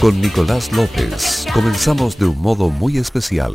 con Nicolás López comenzamos de un modo muy especial.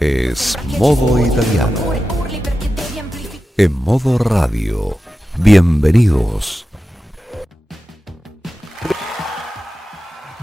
Es modo italiano. En modo radio. Bienvenidos.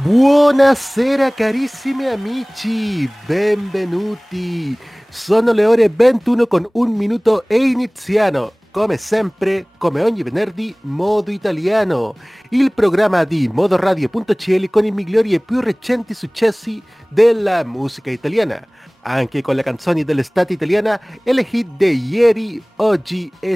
Buonasera carissimi amici, benvenuti. Sono le ore 21 con un minuto e iniziano come sempre, come ogni venerdì, Modo Italiano, il programma di modoradio.cl con i migliori e più recenti successi della musica italiana, anche con le canzoni dell'estate italiana e le hit de ieri, oggi e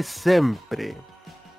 sempre.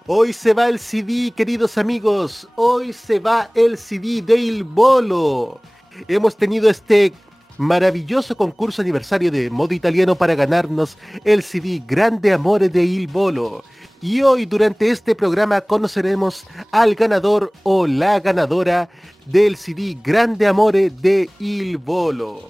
Hoy se va el CD, queridos amigos, hoy se va el CD de Il Bolo. Hemos tenido este maravilloso concurso aniversario de modo italiano para ganarnos el CD Grande Amore de Il Bolo. Y hoy durante este programa conoceremos al ganador o la ganadora del CD Grande Amore de Il Bolo.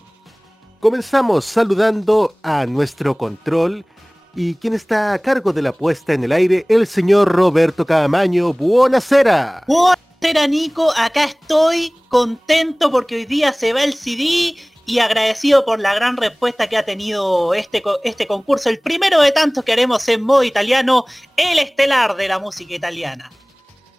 Comenzamos saludando a nuestro control y quien está a cargo de la puesta en el aire, el señor Roberto Camaño. Buonasera. Buonasera Nico, acá estoy contento porque hoy día se va el CD y agradecido por la gran respuesta que ha tenido este, este concurso, el primero de tantos que haremos en modo italiano, el estelar de la música italiana.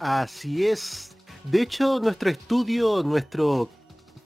Así es. De hecho, nuestro estudio, nuestro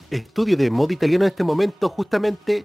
estudio de modo italiano en este momento justamente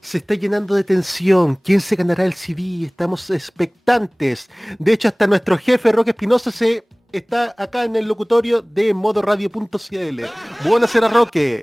se está llenando de tensión. ¿Quién se ganará el CD? Estamos expectantes. De hecho, hasta nuestro jefe Roque Espinosa se está acá en el locutorio de modoradio.cl. Buenasera Roque.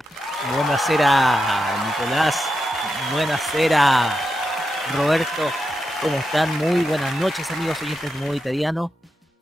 Buenasera Nicolás. Buenasera Roberto. ¿Cómo están? Muy buenas noches amigos oyentes de Modo Italiano.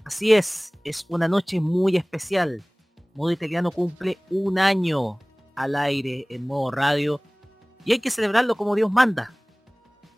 Así es, es una noche muy especial. Modo Italiano cumple un año al aire en modo radio y hay que celebrarlo como Dios manda,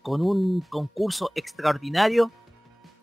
con un concurso extraordinario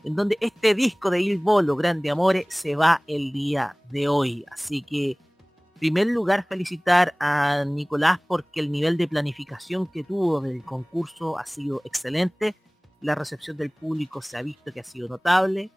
en donde este disco de Il Volo, Grande Amore, se va el día de hoy. Así que, en primer lugar, felicitar a Nicolás porque el nivel de planificación que tuvo del concurso ha sido excelente. La recepción del público se ha visto que ha sido notable.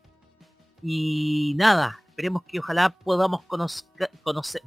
Y nada, esperemos que ojalá podamos conocer... conocer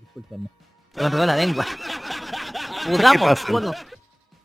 disculpenme. Me la lengua. Podamos,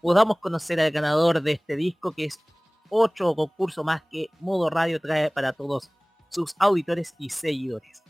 podamos conocer al ganador de este disco que es otro concurso más que Modo Radio trae para todos sus auditores y seguidores.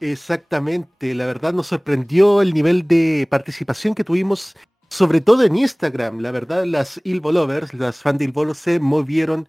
Exactamente, la verdad nos sorprendió el nivel de participación que tuvimos, sobre todo en Instagram. La verdad, las Ilvo Lovers, las fans de Ilvo se movieron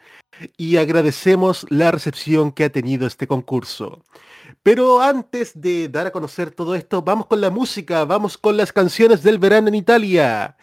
y agradecemos la recepción que ha tenido este concurso. Pero antes de dar a conocer todo esto, vamos con la música, vamos con las canciones del verano en Italia.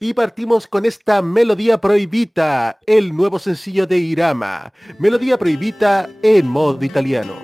Y partimos con esta Melodía Prohibita, el nuevo sencillo de Irama. Melodía Prohibita en modo italiano.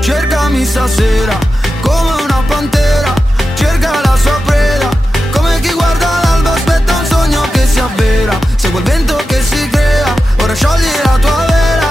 Cercami stasera come una pantera, cerca la sua preda, come chi guarda l'alba aspetta un sogno che si avvera, segue il vento che si crea, ora sciogli la tua vela.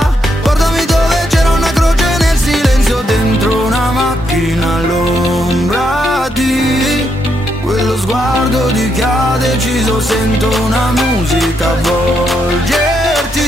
Sguardo di chi ha deciso Sento una musica avvolgerti.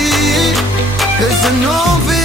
E se non finirà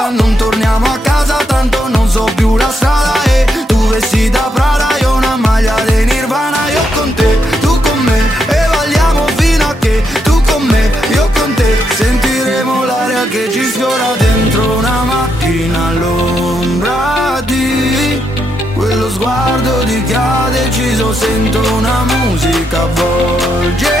Sento una musica avvolgerti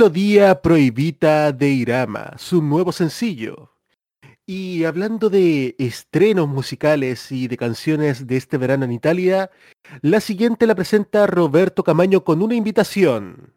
Melodía Prohibita de Irama, su nuevo sencillo. Y hablando de estrenos musicales y de canciones de este verano en Italia, la siguiente la presenta Roberto Camaño con una invitación.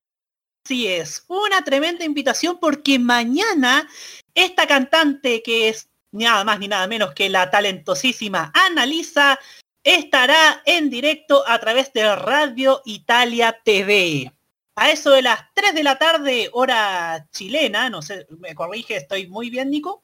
Así es, una tremenda invitación porque mañana esta cantante que es nada más ni nada menos que la talentosísima Annalisa estará en directo a través de Radio Italia TV. A eso de las 3 de la tarde, hora chilena, no sé, me corrige, estoy muy bien, Nico.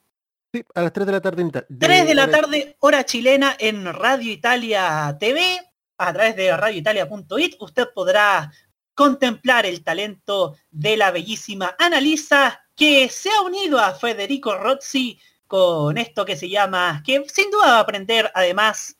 Sí, a las 3 de la tarde. en Ita- 3 de la hora- tarde, hora chilena, en Radio Italia TV, a través de radioitalia.it, usted podrá contemplar el talento de la bellísima Annalisa, que se ha unido a Federico Rozzi con esto que se llama, que sin duda va a aprender además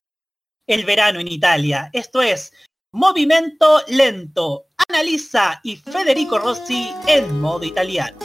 el verano en Italia. Esto es Movimiento Lento, Annalisa y Federico Rossi en modo italiano.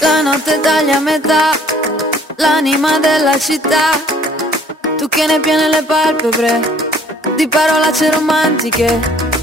La notte taglia a metà, l'anima della città. Tu che ne piene le palpebre, di parolacce romantiche.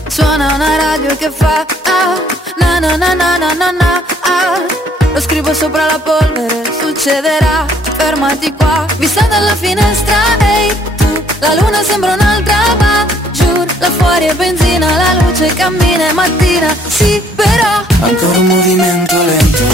Suona una radio che fa ah, na na na na na na na ah. Lo scrivo sopra la polvere, succederà, fermati qua. Vista dalla finestra, ehi tu, la luna sembra un'altra ma giù, là fuori è benzina, la luce cammina, è mattina, sì però Ancora un movimento lento.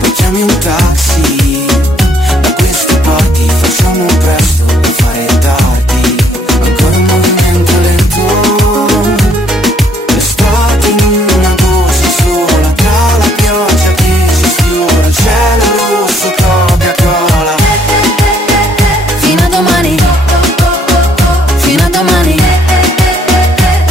Poi chiami un taxi. Da queste parti facciamo presto Per fare tardi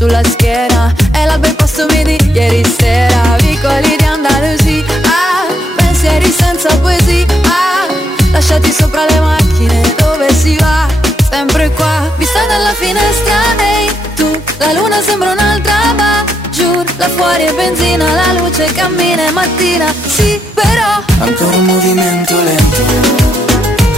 sulla schiena. E l'alba il pasto midi, ieri sera. Vicoli di Andalusia ah, Pensieri senza poesia ah, Lasciati sopra le macchine, dove si va? Sempre qua, vista dalla finestra Ehi, tu, la luna sembra un'altra ma Giù, là fuori è benzina La luce cammina, è mattina. Sì, però Ancora un movimento lento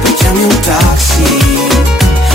Poi chiami un taxi.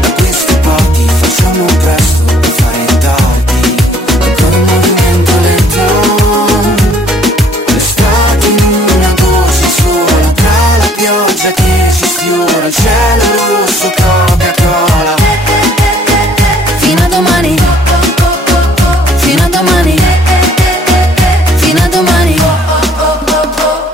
Da queste parti facciamo presto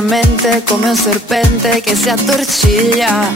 mia mente come un serpente che si attorciglia.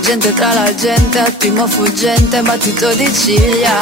Gente tra la gente, attimo fuggente, battito di ciglia.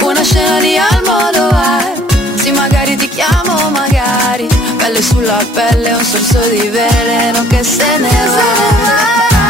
Una scena di Almodovar, sì magari ti chiamo, magari. Pelle sulla pelle, un sorso di veleno che se ne va.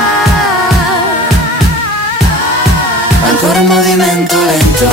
Ancora un movimento lento,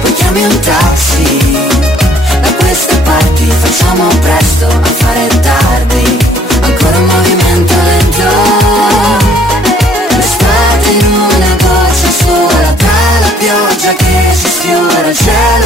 poi chiami un taxi parti facciamo presto a fare tardi. Ancora un movimento lento. L'estate in una goccia sola Tra la pioggia che si sfiora Il cielo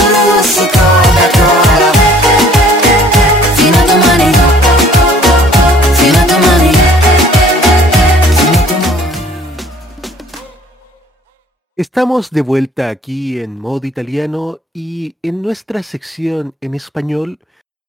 Estamos de vuelta aquí en modo italiano y en nuestra sección en español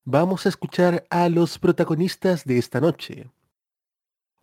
vamos a escuchar a los protagonistas de esta noche.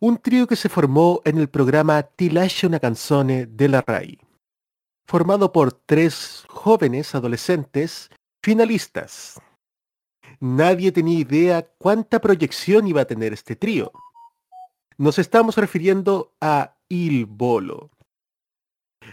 Un trío que se formó en el programa Ti lascio una canzone de la RAI, formado por tres jóvenes adolescentes finalistas. Nadie tenía idea cuánta proyección iba a tener este trío. Nos estamos refiriendo a Il Bolo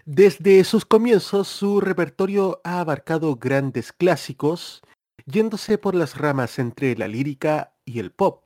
desde sus comienzos, su repertorio ha abarcado grandes clásicos, yéndose por las ramas entre la lírica y el pop.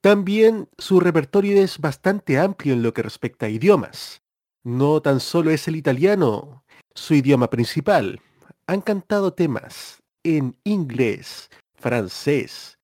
También su repertorio es bastante amplio en lo que respecta a idiomas. No tan solo es el italiano su idioma principal. Han cantado temas en inglés, francés,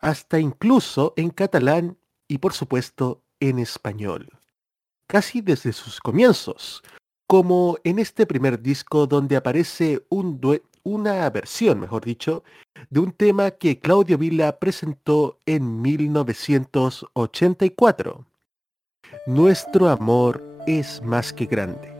hasta incluso en catalán y por supuesto en español casi desde sus comienzos, como en este primer disco donde aparece un una versión, mejor dicho, de un tema que Claudio Villa presentó en 1984. Nuestro amor es más que grande.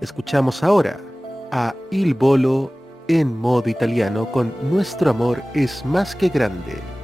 Escuchamos ahora a Il Bolo en modo italiano con Nuestro amor es más que grande.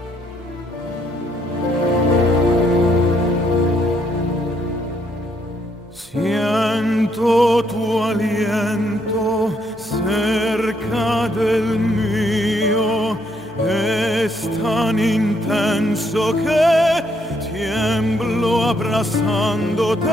Siento tu aliento cerca del mío, es tan intenso que tiemblo abrazándote.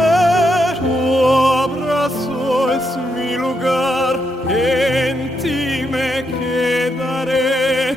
Tu abrazo es mi lugar, en ti me quedaré,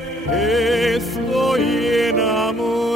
estoy enamorando.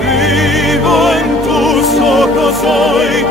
Vivo en tus ojos hoy,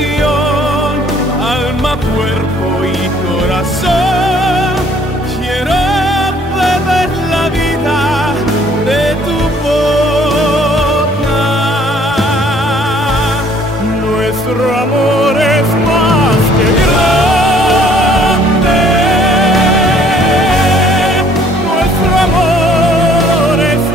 de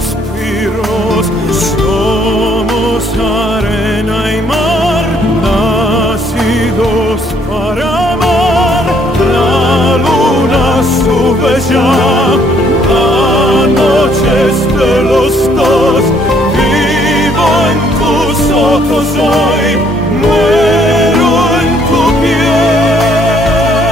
suspiros, somos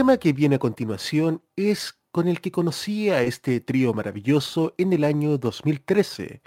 tema que viene a continuación es con el que conocí a este trío maravilloso en el año 2013.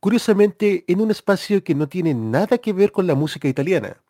Curiosamente, en un espacio que no tiene nada que ver con la música italiana.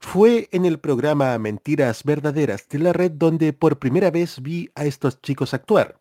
Fue en el programa Mentiras Verdaderas de la red donde por primera vez vi a estos chicos actuar,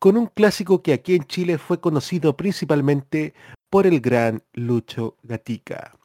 con un clásico que aquí en Chile fue conocido principalmente por el gran Lucho Gatica.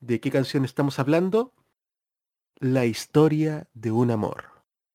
¿De qué canción estamos hablando? La historia de un amor.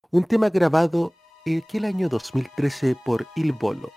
Un tema grabado en aquel año 2013 por Il Bolo.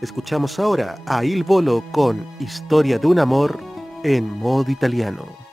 Escuchamos ahora a Il Bolo con Historia de un amor en modo italiano.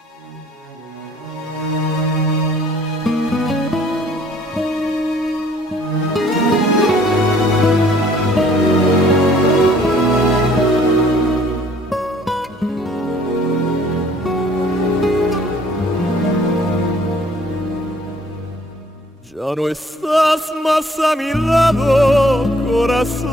No estás más a mi lado, corazón.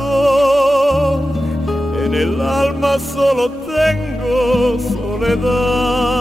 En el alma solo tengo soledad.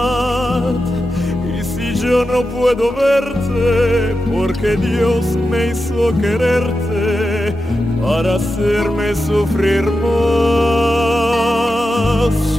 Y si yo no puedo verte, porque Dios me hizo quererte para hacerme sufrir más.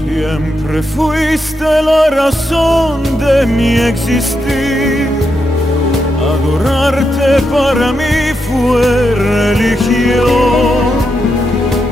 Siempre fuiste la razón de mi existir Adorarte para mí fue religión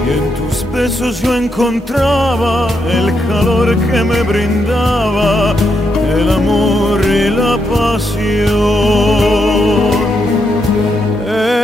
y en tus besos yo encontraba el calor que me brindaba el amor y la pasión.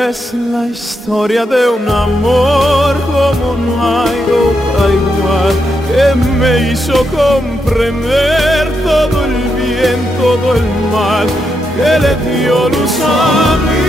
Es la historia de un amor como no hay otra igual que me hizo comprender todo el bien, todo el mal que le dio luz a mi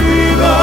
vida,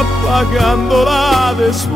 apagándola después.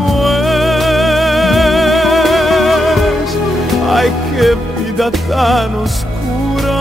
Ay, qué vida tan oscura,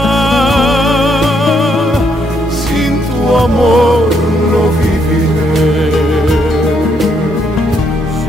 sin tu amor no viviré.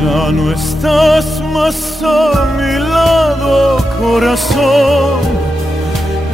Ya no estás más a mi lado, corazón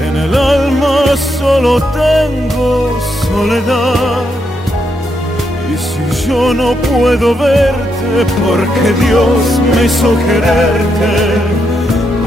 en el alma solo tengo soledad. Y si yo no puedo verte porque Dios me hizo quererte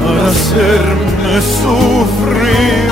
para hacerme sufrir.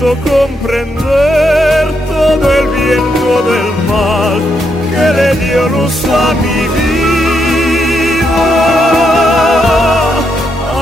Comprender todo el bien, todo el mal que le dio luz a mi vida,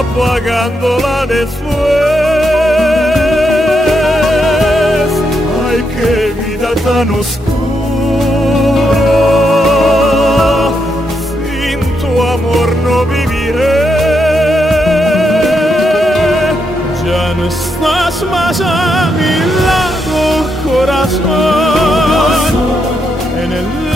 apagándola después. Ay, qué vida tan oscura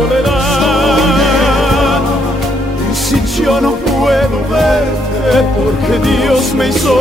soledad. Y si yo no puedo verte, porque Dios me hizo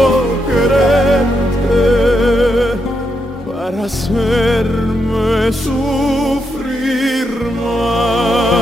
quererte para hacerme sufrir más.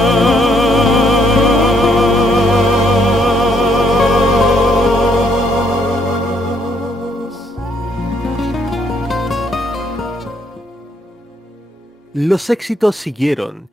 Los éxitos siguieron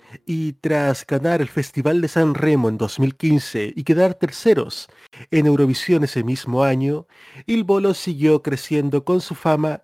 tras ganar el Festival de San Remo en 2015 y quedar terceros en Eurovisión ese mismo año, Il Bolo siguió creciendo con su fama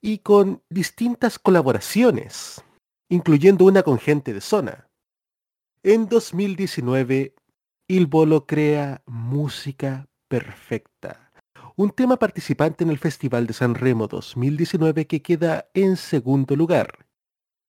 y con distintas colaboraciones, incluyendo una con gente de zona. En 2019, Il Bolo crea Música Perfecta, un tema participante en el Festival de San Remo 2019 que queda en segundo lugar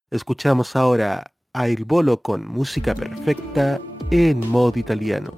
Escuchamos ahora a Il Bolo con música perfecta en modo italiano.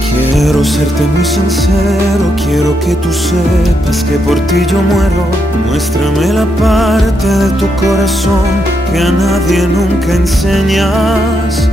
Quiero serte muy sincero, quiero que tú sepas que por ti yo muero. Muéstrame la parte de tu corazón que a nadie nunca enseñas.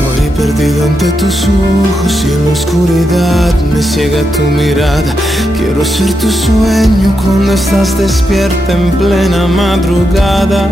Estoy perdido ante tus ojos y en la oscuridad me ciega tu mirada. Quiero ser tu sueño cuando estás despierta en plena madrugada.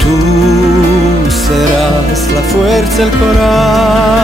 Tú serás la fuerza, el coraje,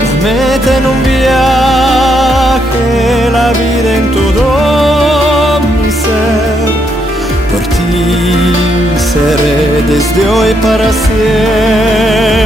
la meta en un viaje, la vida en todo mi ser. Por ti seré desde hoy para siempre.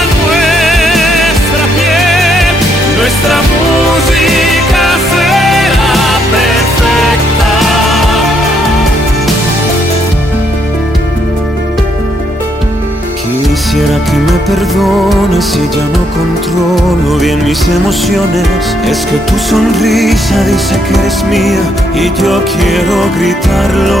Dice que eres mía y yo quiero gritarlo.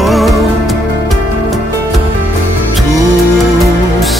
Tú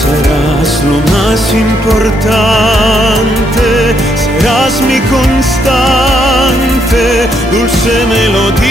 serás lo más importante, serás mi constante, dulce melodía,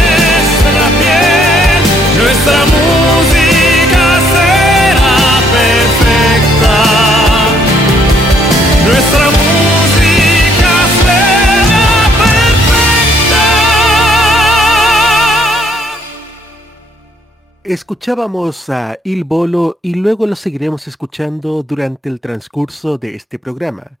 Escuchábamos a Il Bolo y luego lo seguiremos escuchando durante el transcurso de este programa.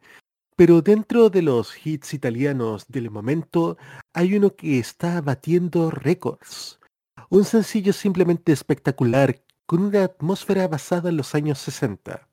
Pero dentro de los hits italianos del momento hay uno que está batiendo récords. Un sencillo simplemente espectacular con una atmósfera basada en los años 60.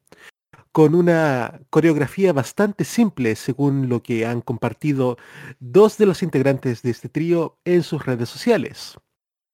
Con una coreografía bastante simple según lo que han compartido dos de los integrantes de este trío en sus redes sociales.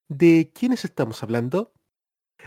¿De quiénes estamos hablando?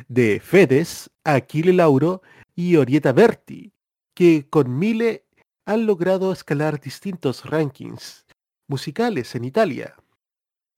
De Fedes, Aquile Lauro y Orieta Berti, que con Mile han logrado escalar distintos rankings musicales en Italia.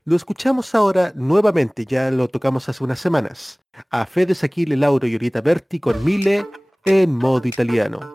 Lo escuchamos ahora nuevamente, ya lo tocamos hace unas semanas, a Fedes, Aquile Lauro y Orieta Berti con Mile en modo italiano.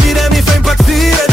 capire mi fa impazzire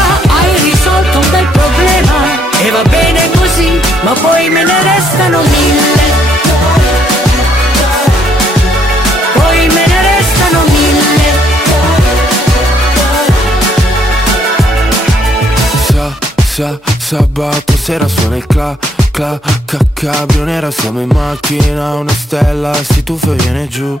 in macchina, una stella, si tuffa e viene giù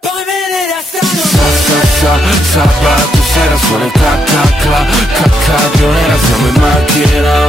Poi Sa, sa, sa, sabato sera suona il cla, cla, cla, ca, cabrio nera Siamo in macchina,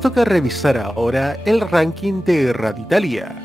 Toca revisar ahora el ranking de Radio Italia.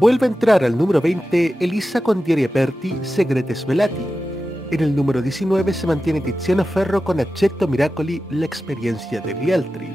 Vuelve a entrar al número 20 Elisa con Diaria Perti, Segrete Svelati. En el número 19 se mantiene Tiziano Ferro con Accetto Miracoli, La experiencia degli altri.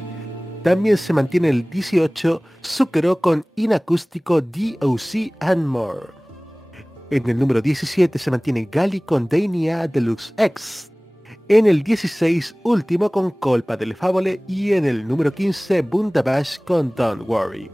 También se mantiene el 18 Zucchero con Inacústico DOC and More. En el número 17 se mantiene Gali con Dania Deluxe X. En el 16 último con Colpa delle Favole y en el número 15 Bundabash con Don't Worry.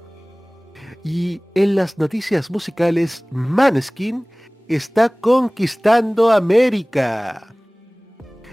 Y en las noticias musicales, Maneskin está conquistando América.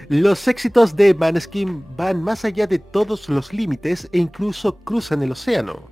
Los éxitos de Maneskin van más allá de todos los límites e incluso cruzan el océano.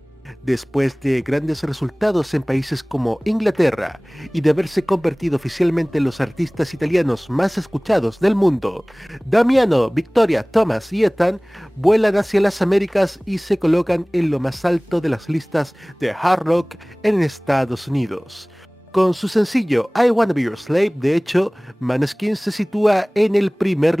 Después de grandes resultados en países como Inglaterra y de haberse convertido oficialmente en los artistas italianos más escuchados del mundo, Damiano, Victoria, Thomas y Ethan vuelan hacia las Américas y se colocan en lo más alto de las listas de hard rock en Estados Unidos. Con su sencillo I Wanna Be Your Slave, de hecho, Maneskin se sitúa en el primer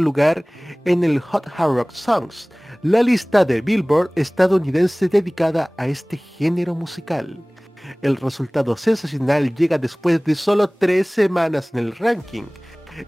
lugar en el Hot Hard Rock Songs, la lista de Billboard estadounidense dedicada a este género musical. El resultado sensacional llega después de solo tres semanas en el ranking.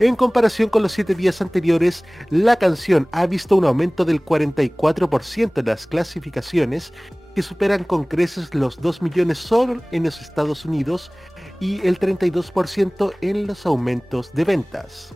En comparación con los siete días anteriores, la canción ha visto un aumento del 44% en las clasificaciones, que superan con creces los 2 millones solo en los Estados Unidos y el 32% en los aumentos de ventas.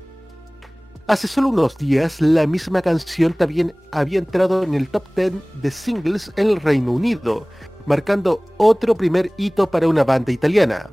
Hace solo unos días, la misma canción también había entrado en el top 10 de singles en el Reino Unido, marcando otro primer hito para una banda italiana.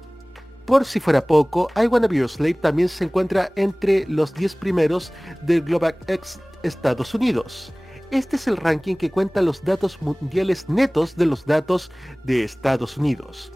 Por si fuera poco, I Wanna Be Your Slave también se encuentra entre los 10 primeros del Global X Estados Unidos. Este es el ranking que cuenta los datos mundiales netos de los datos de Estados Unidos.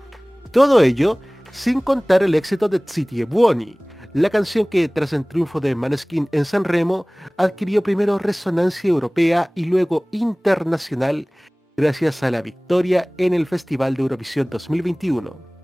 Todo ello sin contar el éxito de City Buoni, la canción que tras el triunfo de Maneskin en San Remo adquirió primero resonancia europea y luego internacional gracias a la victoria en el Festival de Eurovisión 2021.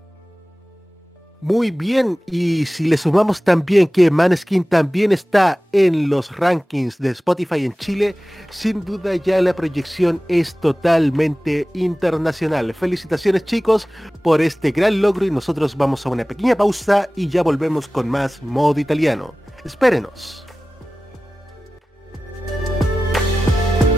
Muy bien, y si le sumamos también que Maneskin también está en los rankings de Spotify en Chile, sin duda ya la proyección es totalmente internacional. Felicitaciones chicos por este gran logro y nosotros vamos a una pequeña pausa y ya volvemos con más modo italiano. Espérenos.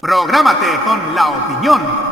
Prográmate con la opinión.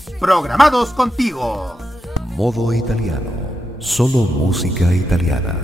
programados contigo. Modo italiano, solo música italiana.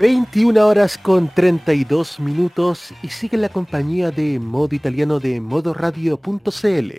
...21 horas con 32 minutos y sigue la compañía de modo italiano de modoradio.cl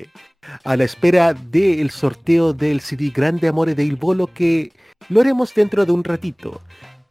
a la espera del sorteo del CD Grande Amore de Il Bolo que lo haremos dentro de un ratito.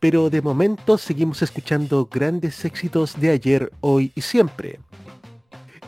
Pero de momento seguimos escuchando grandes éxitos de ayer, hoy y siempre.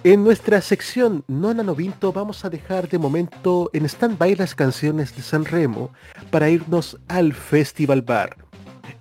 En nuestra sección Nona Novinto vamos a dejar de momento en stand-by las canciones de San Remo para irnos al Festival Bar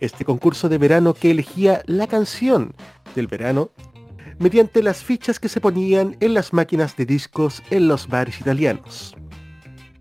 este concurso de verano que elegía la canción del verano mediante las fichas que se ponían en las máquinas de discos en los bares italianos.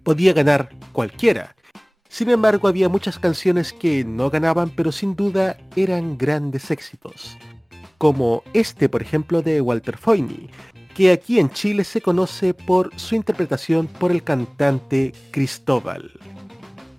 Podía ganar cualquiera. Sin embargo, había muchas canciones que no ganaban, pero sin duda eran grandes éxitos. Como este, por ejemplo, de Walter Foyni, que aquí en Chile se conoce por su interpretación por el cantante Cristóbal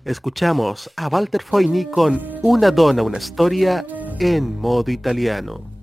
escuchamos a Walter Foyni con Una donna, una storia en modo italiano.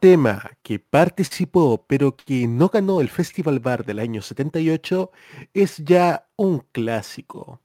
Tema que participó pero que no ganó el Festival Bar del año 78 es ya un clásico.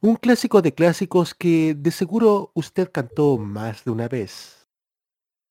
Un clásico de clásicos que de seguro usted cantó más de una vez.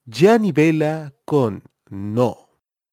Gianni Vela con No.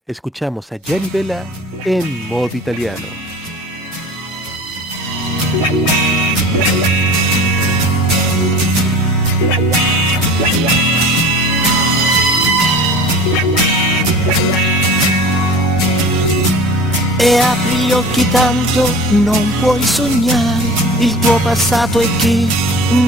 Escuchamos a Gianni Vela en modo italiano. E apri gli occhi tanto non puoi sognare, il tuo passato è chi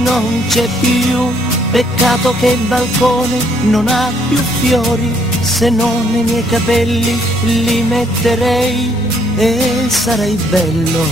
non c'è più. Peccato che il balcone non ha più fiori, se non i miei capelli li metterei e sarei bello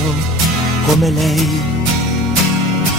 come lei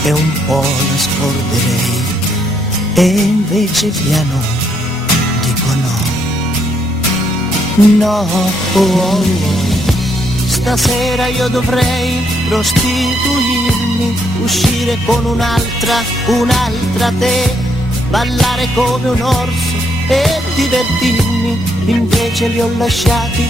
e un po' la scorderei e invece piano dico no. No, oh, oh, stasera io dovrei prostituirmi, uscire con un'altra, un'altra te, ballare come un orso e divertirmi, invece li ho lasciati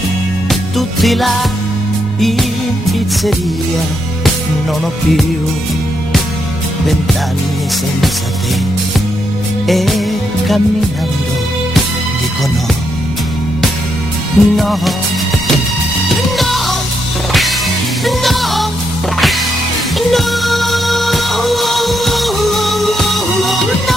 tutti là in pizzeria, non ho più vent'anni senza te e camminando dico no. No,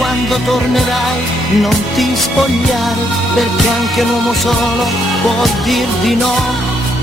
quando tornerai non ti spogliare, perché anche un uomo solo può dir di no.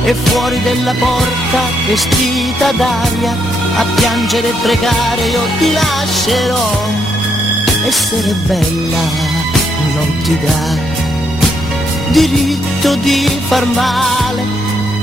E fuori della porta, vestita d'aria, a piangere e pregare io ti lascerò. Essere bella non ti dà diritto di far male,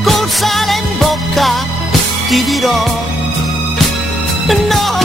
col sale in bocca ti dirò. No,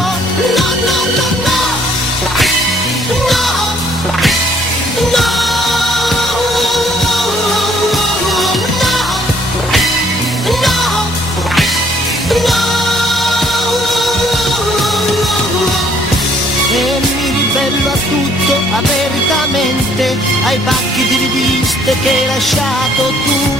ai pacchi di riviste che hai lasciato tu,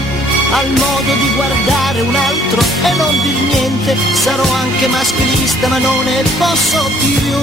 al modo di guardare un altro e non dir niente, sarò anche maschilista ma non ne posso più,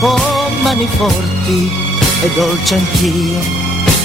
ho mani forti e dolce anch'io,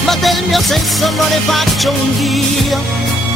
ma del mio sesso non ne faccio un dio,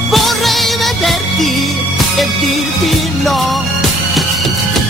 vorrei vederti e dirti no.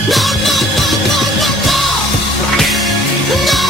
No, no, no, no, no, no. No,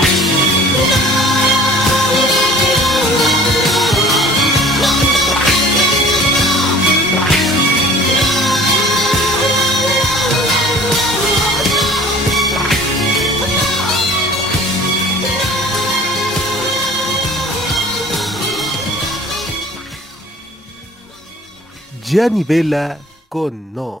Gianni Vela con No.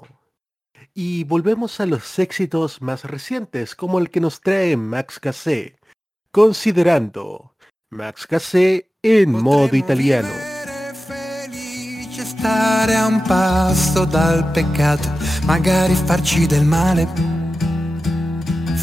Y volvemos a los éxitos más recientes, como el que nos trae Max Cassé, considerando Max Cassé en modo italiano. felice stare a un passo dal peccato, magari farci del male,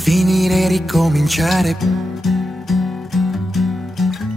finire e ricominciare.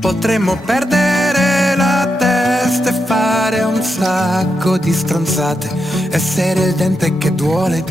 Potremmo perdere la testa e fare un sacco di stronzate, essere il dente che duole,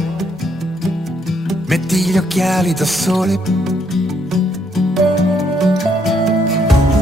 metti gli occhiali da sole.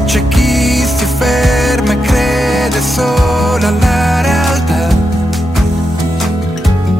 C'è chi si ferma e crede solo alla realtà,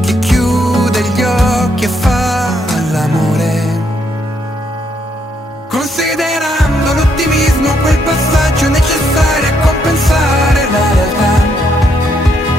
chi chiude gli occhi e fa l'amore. Considerando l'ottimismo quel passaggio necessario a compensare la realtà.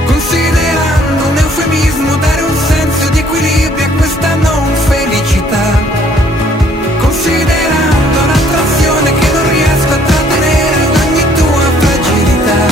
Considerando un eufemismo dare un senso di equilibrio e questa non felicità. Considerando l'attrazione che non riesco a trattenere ad ogni tua fragilità.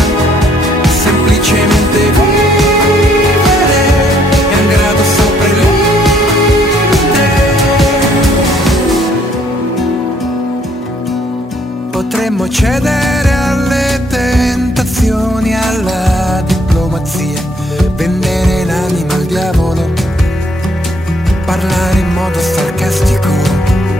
Semplicemente vivere è un grado sopra il limite. Potremmo cedere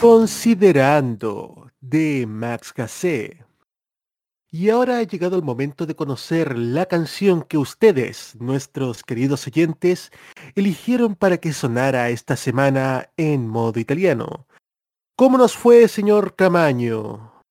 Considerando de Max Gassé. Y ahora ha llegado el momento de conocer la canción que ustedes, nuestros queridos oyentes, eligieron para que sonara esta semana en modo italiano. ¿Cómo nos fue, señor Camaño?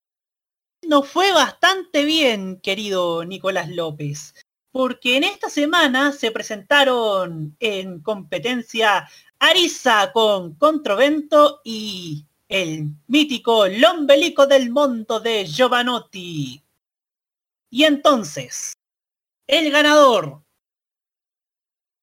Nos fue bastante bien, querido Nicolás López, porque en esta semana se presentaron en competencia Arisa con Controvento y el mítico L'ombelico del Monto de Giovanotti. Y entonces, el ganador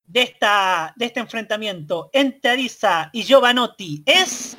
de, esta, de este enfrentamiento entre Arisa y Giovanotti es...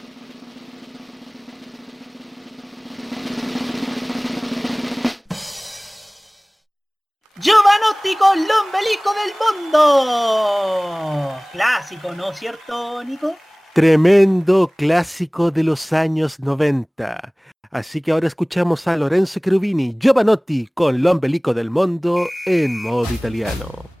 Giovanotti con l'ombelico del mundo. Clásico, ¿no es cierto, Nico? Tremendo clásico de los años 90. Así que ahora escuchamos a Lorenzo Cherubini, Giovanotti con l'ombelico del mundo en modo italiano.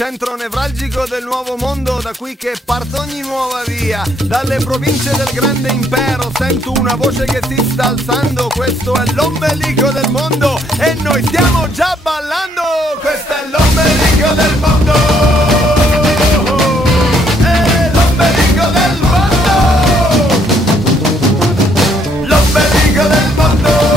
Centro nevralgico del nuovo mondo, da qui che parte ogni nuova via. Dalle province del grande impero sento una voce che si sta alzando, questo è l'ombelico del mondo e noi stiamo già ballando, questo è l'ombelico del mondo.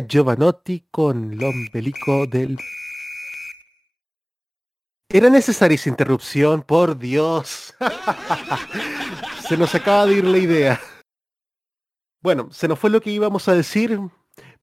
Giovanotti con l'ombelico del... ¿Era necesaria esa interrupción? Por Dios. se nos acaba de ir la idea. Bueno, se nos fue lo que íbamos a decir,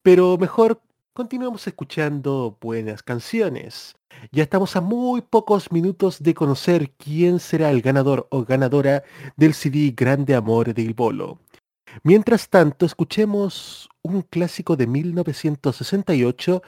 pero mejor continuemos escuchando buenas canciones. Ya estamos a muy pocos minutos de conocer quién será el ganador o ganadora del CD Grande Amor de Il Bolo. Mientras tanto, escuchemos un clásico de 1968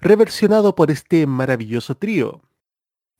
reversionado por este maravilloso trío.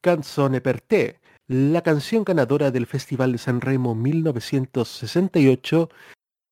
Canzone per te, la canción ganadora del Festival de San Remo 1968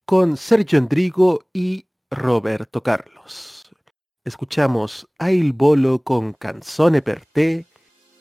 con Sergio Endrigo y Roberto Carlos. Escuchamos a Il Bolo con Canzone per te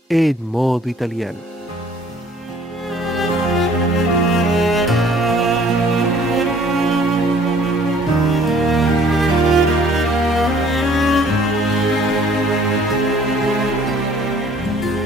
en modo italiano.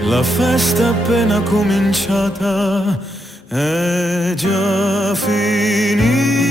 La festa appena cominciata è già finita.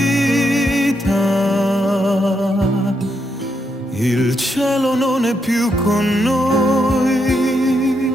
Il cielo non è più con noi.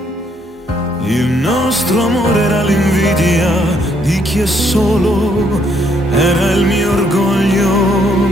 Il nostro amore era l'invidia di chi è solo. Era il mio orgoglio,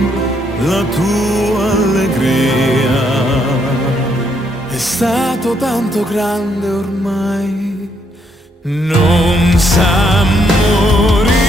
la tua allegria. È stato tanto grande ormai, non sa morire.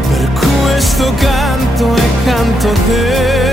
Per questo canto e canto a te,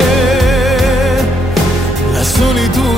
la solitudine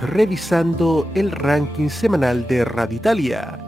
Revisando el ranking semanal de Radio Italia.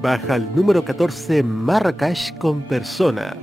Baja al número 14 Marrakech con Persona.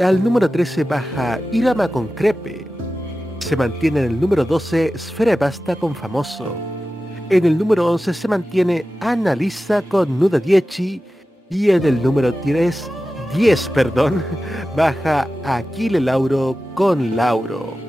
Al número 13 baja Irama con Crepe. Se mantiene en el número 12 Sfera Basta con Famoso. En el número 11 se mantiene Annalisa con Nuda Dieci. Y en el número 10, 10 perdón, baja Aquile Lauro con Lauro.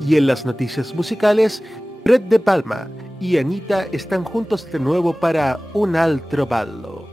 Y en las noticias musicales, Fred de Palma y Anita están juntos de nuevo para Un altro ballo.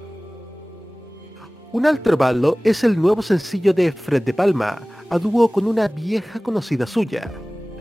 Un altro ballo es el nuevo sencillo de Fred de Palma, a dúo con una vieja conocida suya,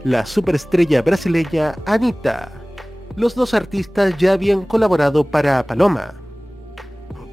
la superestrella brasileña Anita. Los dos artistas ya habían colaborado para Paloma.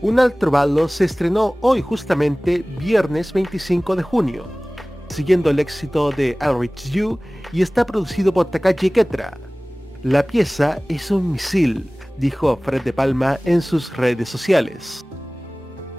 Un altro ballo se estrenó hoy justamente viernes 25 de junio, siguiendo el éxito de I'll Reach You y está producido por Takashi Ketra. La pieza es un misil, dijo Fred de Palma en sus redes sociales.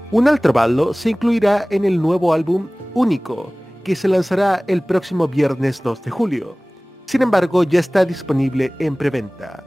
Un altro ballo se incluirá en el nuevo álbum Único, que se lanzará el próximo viernes 2 de julio. Sin embargo, ya está disponible en preventa.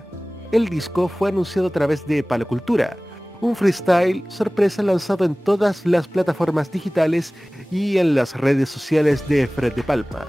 El disco fue anunciado a través de Palocultura, un freestyle sorpresa lanzado en todas las plataformas digitales y en las redes sociales de Fred de Palma.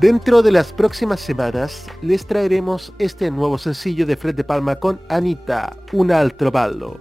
Dentro de las próximas semanas les traeremos este nuevo sencillo de Fred de Palma con Anita, un altro ballo.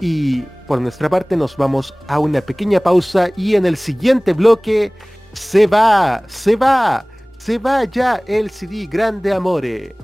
Y por nuestra parte nos vamos a una pequeña pausa y en el siguiente bloque se va, se va, se va ya el CD Grande Amore.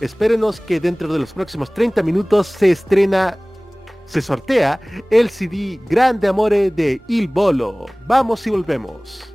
Espérenos que dentro de los próximos 30 minutos se estrena, se sortea el CD Grande Amore de Il Bolo. Vamos y volvemos.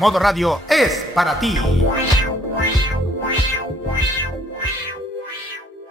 Modo Radio es para ti.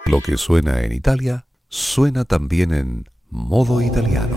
Lo que suena en Italia, suena también en modo italiano.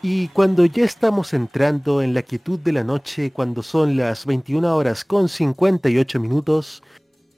Y cuando ya estamos entrando en la quietud de la noche, cuando son las 21 horas con 58 minutos,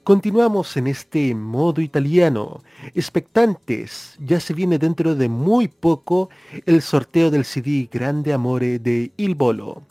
Continuamos en este modo italiano. Expectantes, ya se viene dentro de muy poco el sorteo del CD Grande Amore de Il Bolo.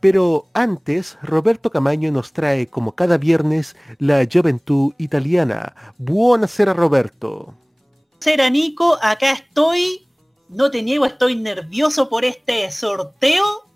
Pero antes, Roberto Camaño nos trae, como cada viernes, la Juventud Italiana. Buonasera, Roberto. Buonasera, Nico. Acá estoy. No te niego, estoy nervioso por este sorteo.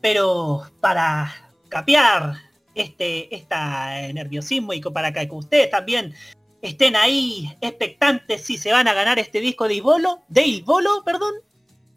Pero para capear este, esta nerviosismo y para que ustedes también estén ahí expectantes si se van a ganar este disco de Ibolo, de Ibolo, perdón,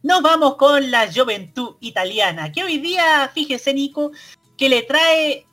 nos vamos con la juventud italiana, que hoy día, fíjese Nico, que le trae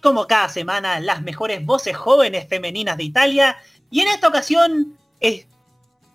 como cada semana las mejores voces jóvenes femeninas de Italia y en esta ocasión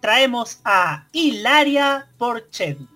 traemos a Hilaria Porchetti.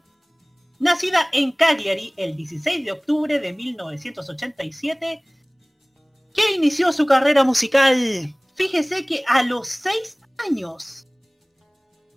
Nacida en Cagliari el 16 de octubre de 1987, que inició su carrera musical, fíjese que a los 6 años,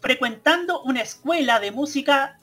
frecuentando una escuela de música,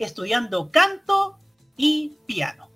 estudiando canto y piano.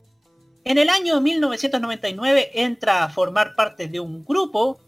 En el año 1999 entra a formar parte de un grupo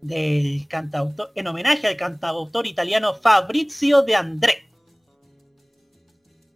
del cantautor, en homenaje al cantautor italiano Fabrizio de André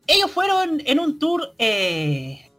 ellos fueron en un tour eh,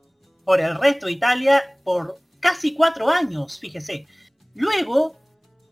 por el resto de Italia por casi cuatro años, fíjese. Luego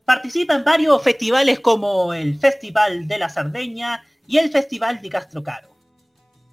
participa en varios festivales como el Festival de la Sardeña y el Festival de Castrocaro.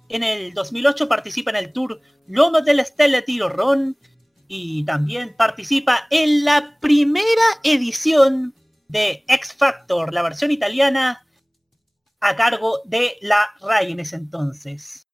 En el 2008 participa en el tour Lomo del Stelle Tiro Ron y también participa en la primera edición de X Factor, la versión italiana, a cargo de la RAI en ese entonces.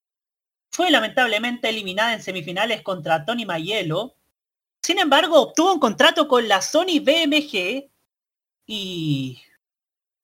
Fue lamentablemente eliminada en semifinales contra Tony Mayelo. Sin embargo, obtuvo un contrato con la Sony BMG y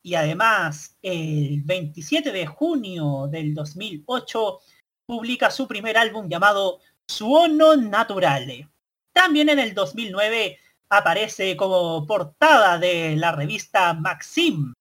y además el 27 de junio del 2008 publica su primer álbum llamado Suono Naturale. También en el 2009 aparece como portada de la revista Maxim.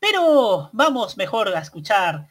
Pero vamos mejor a escuchar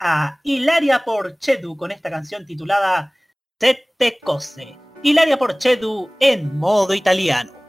a Hilaria Porchedu con esta canción titulada Sette Cose. Hilaria Porchedu en modo italiano.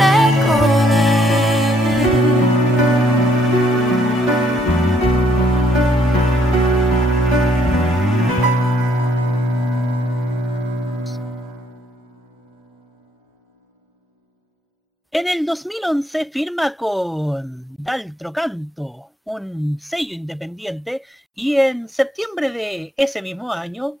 Sello independiente, y en septiembre de ese mismo año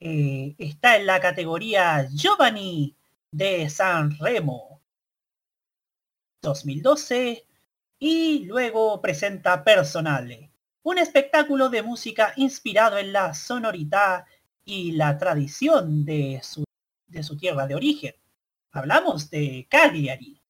eh, está en la categoría Giovanni de San Remo 2012 y luego presenta Personale, un espectáculo de música inspirado en la sonoridad y la tradición de su, de su tierra de origen. Hablamos de Cagliari.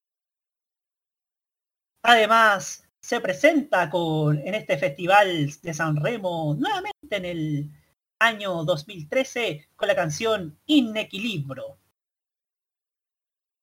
Además, se presenta en este festival de San Remo nuevamente en el año 2013 con la canción Inequilibrio.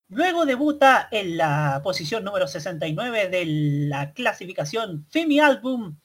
Luego debuta en la posición número 69 de la clasificación Femi Album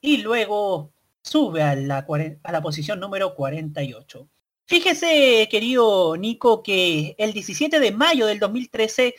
y luego sube a la, a la posición número 48. Fíjese, querido Nico, que el 17 de mayo del 2013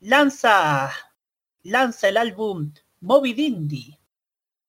lanza, lanza el álbum Moby Dindy,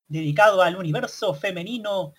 dedicado al universo femenino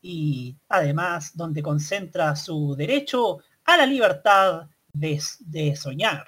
y además donde concentra su derecho a la libertad de, soñar.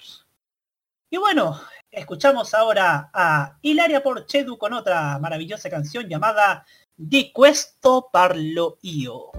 Y bueno, escuchamos ahora a Hilaria Porchedu con otra maravillosa canción llamada Di questo parlo io.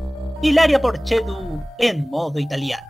Hilaria Porchedu en modo italiano.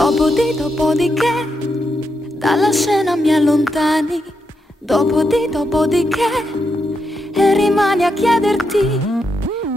Dopo di dopo di che dalla scena mi allontani, dopo di dopo di che e rimani a chiederti,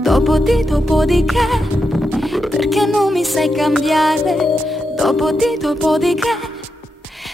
dopo di dopo di che perché non mi sai cambiare, dopo di dopo di che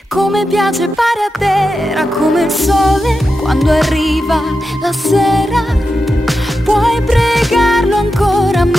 come piace fare a te, era come il sole quando arriva la sera, puoi pregarlo ancora ma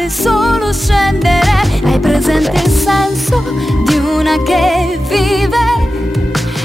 vuole solo scendere, hai presente il senso di una che vive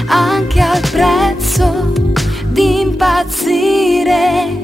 anche al prezzo di impazzire.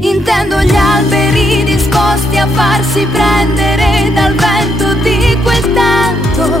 Intendo gli alberi disposti a farsi prendere dal vento di quel tanto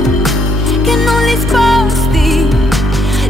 che non li sposti.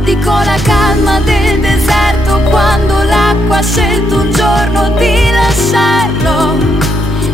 Dico la calma del deserto quando l'acqua ha scelto un giorno di lasciarlo.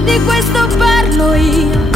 Di questo parlo io.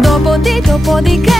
Dopo di dopo di che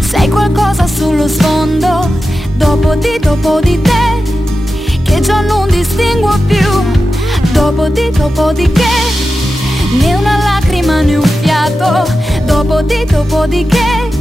sei qualcosa sullo sfondo, dopo di dopo di te che già non distinguo più, dopo di dopo di che né una lacrima né un fiato, dopo di dopo di che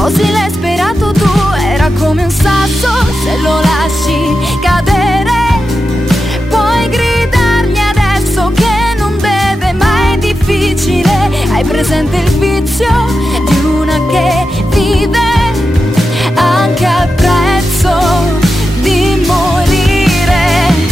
così l'hai sperato tu, era come un sasso se lo lasci cadere, puoi gridargli adesso che non deve, ma è difficile, hai presente il vizio di una che vive anche al prezzo di morire.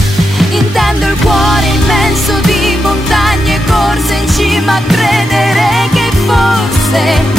Intendo il cuore immenso di montagne corse in cima a credere che forse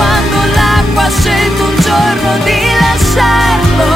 quando l'acqua ha scelto un giorno di lasciarlo.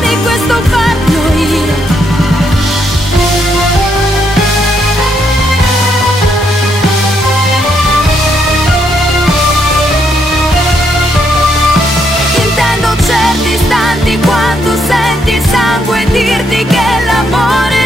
Di questo parlo io. Intendo certi istanti quando senti il sangue dirti che l'amore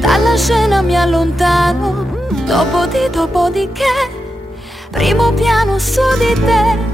dalla scena mi allontano, dopo di dopo di che primo piano su di te.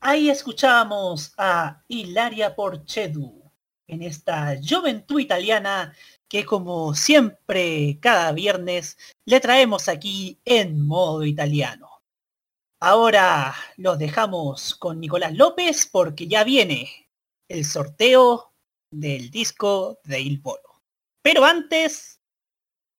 Ahí escuchamos a Hilaria Porchedu en esta juventud italiana que como siempre cada viernes le traemos aquí en modo italiano. Ahora los dejamos con Nicolás López porque ya viene el sorteo del disco de Il Polo. Pero antes,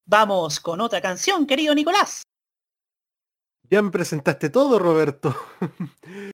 vamos con otra canción, querido Nicolás. Ya me presentaste todo, Roberto.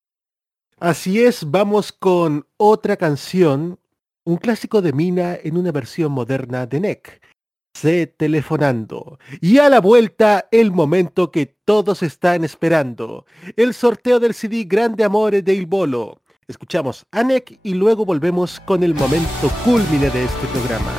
Así es, vamos con otra canción, un clásico de Mina en una versión moderna de NEC. C Telefonando. Y a la vuelta, el momento que todos están esperando. El sorteo del CD Grande Amore de Il Bolo. Escuchamos a NEC y luego volvemos con el momento culmine de este programa.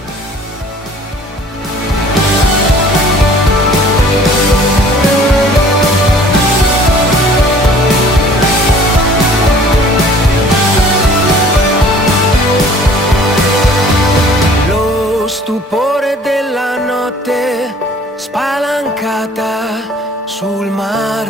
serata sul mar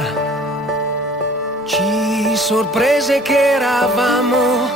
ci sorprese che eravamo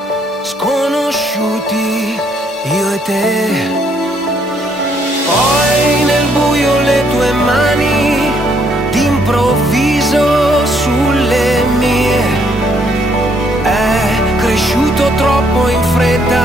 sconosciuti io e te. Poi nel buio le tue mani d'improvviso sulle mie. È cresciuto troppo in fretta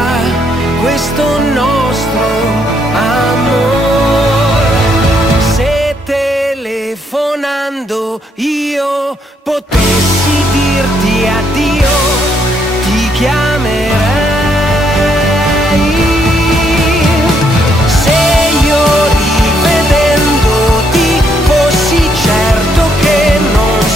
questo no. Potessi dirti addio, ti chiamerei.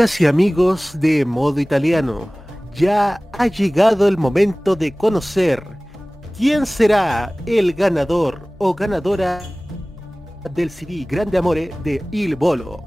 Y amigos de modo italiano, ya ha llegado el momento de conocer quién será el ganador o ganadora del CD Grande Amore de Il Bolo.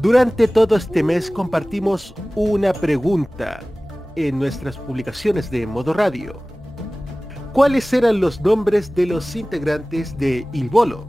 Durante todo este mes compartimos una pregunta en nuestras publicaciones de Modo Radio. ¿Cuáles eran los nombres de los integrantes de Il Bolo?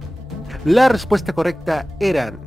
La respuesta correcta eran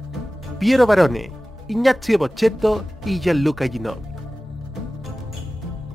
Piero Barone, Ignazio Bocchetto y Gianluca Ginobili.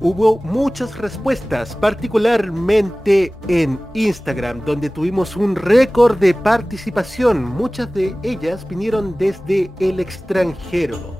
Hubo muchas respuestas, particularmente en Instagram, donde tuvimos un récord de participación. Muchas de ellas vinieron desde el extranjero.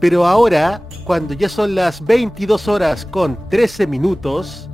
Pero ahora, cuando ya son las 22 horas con 13 minutos,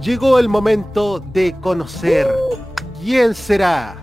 llegó el momento de conocer quién será.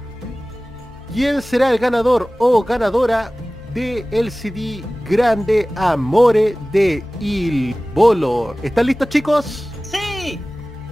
¿Quién será el ganador o ganadora de el CD Grande Amore de Il Bolo? ¿Están listos chicos? Sí,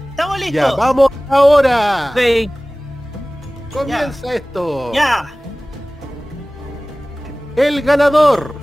estamos listos. Ya, vamos ahora. Sí. Comienza esto. Ya. El ganador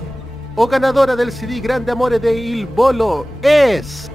o ganadora del CD Grande Amore de Il Bolo es...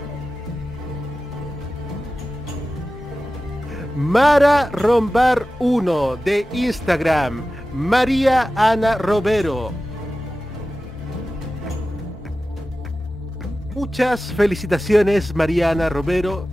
Mara Rombar 1 de Instagram. María Ana Robero. Muchas felicitaciones María Ana Romero.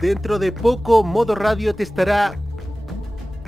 Dentro de poco Modo Radio te estará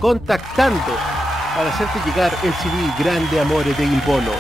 contactando para hacerte llegar el CD Grande Amore de Il Bolo.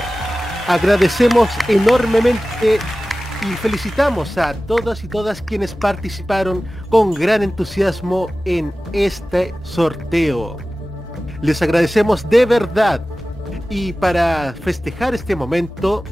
Agradecemos enormemente y felicitamos a todas y todas quienes participaron con gran entusiasmo en este sorteo. Les agradecemos de verdad y para festejar este momento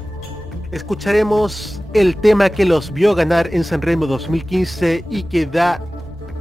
escucharemos el tema que los vio ganar en Sanremo 2015 y que da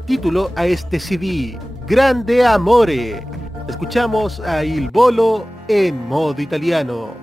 título a este CD, Grande Amore. Escuchamos a Il Bolo en modo italiano.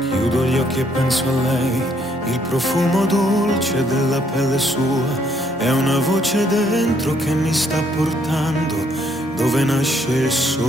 Chiudo gli occhi e penso a lei, il profumo dolce della pelle sua È una voce dentro che mi sta portando dove nasce il sole.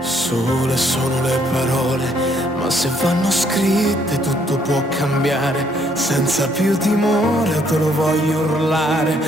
Sole sono le parole, ma se vanno scritte tutto può cambiare. Senza più timore te lo voglio urlare,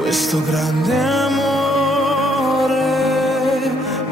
questo grande amore,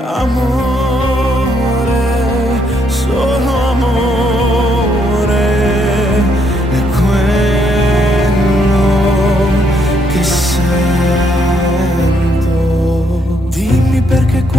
amore, solo amore.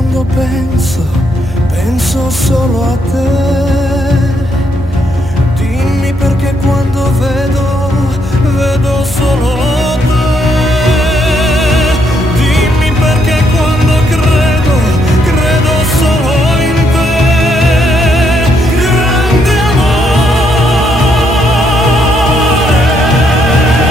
Quando penso, penso solo a te. Dimmi perché quando vedo, vedo solo te.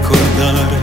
Ricordare,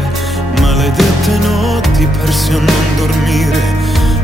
maledette notti persi a non dormire,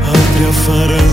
altri a fare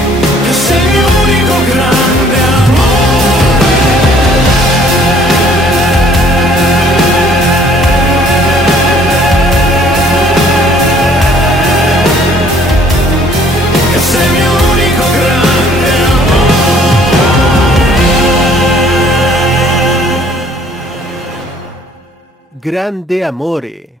Grande Amore.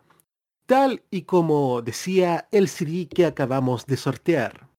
Tal y como decía el CD que acabamos de sortear.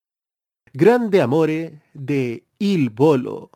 Grande Amore de Il Bolo.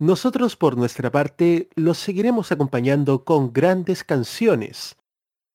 Nosotros por nuestra parte los seguiremos acompañando con grandes canciones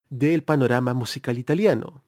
del panorama musical italiano,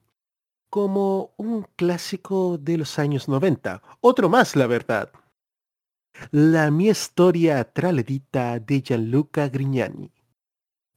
como un clásico de los años 90, otro más la verdad. La mia storia tra le dita de Gianluca Grignani.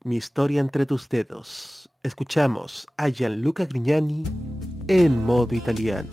Mi historia entre tus dedos. Escuchamos a Gianluca Grignani en modo italiano.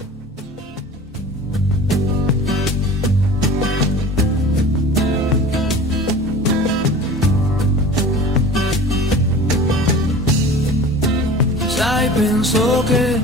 sai, penso che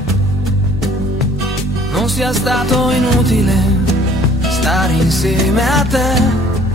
non sia stato inutile stare insieme a te.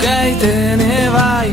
Ok, te ne vai,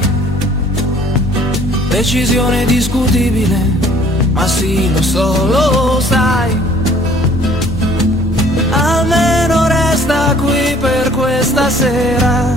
decisione discutibile, ma sì, lo so, lo sai. Almeno resta qui per questa sera.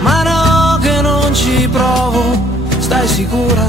Ma no, che non ci provo, stai sicura?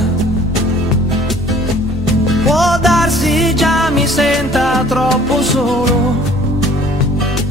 Può darsi già mi senta troppo solo,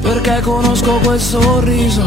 perché conosco quel sorriso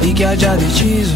di chi ha già deciso.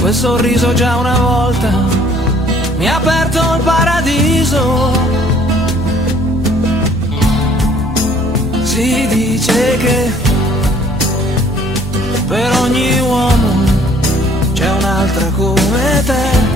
Quel sorriso già una volta mi ha aperto il paradiso. Si dice che per ogni uomo c'è un'altra come te.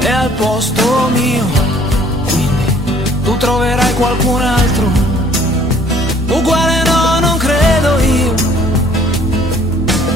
E al posto mio, tu troverai qualcun altro. Uguale no, non credo io.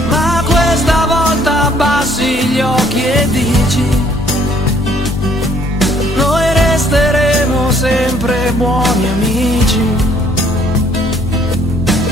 Ma questa volta abbassi gli occhi e dici, noi resteremo sempre buoni amici.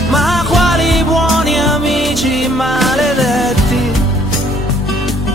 Ma quali buoni amici maledetti?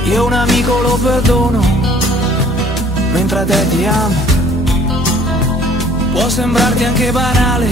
Io un amico lo perdono, mentre te ti amo. Può sembrarti anche banale,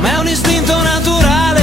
ma è un istinto naturale.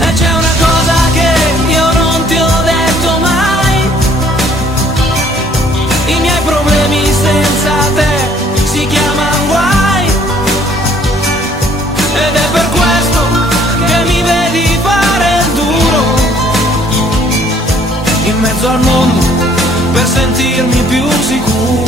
E c'è una cosa che io non ti ho detto mai. I miei problemi senza te si chiamano guai. Ed è per questo che mi vedi fare il duro in mezzo al mondo per sentirmi più sicuro.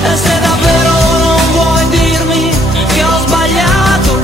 E se davvero non vuoi dirmi che ho sbagliato,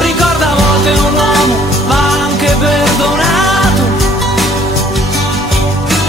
ricorda a volte un uomo va anche perdonato.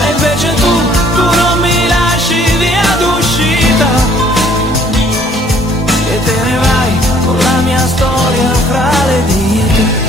E invece tu, tu non mi lasci via d'uscita e te ne vai con la mia storia fra le dita.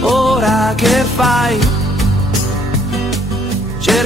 Ora che fai?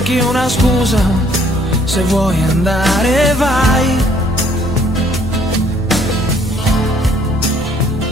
Cerchi una scusa, se vuoi andare vai.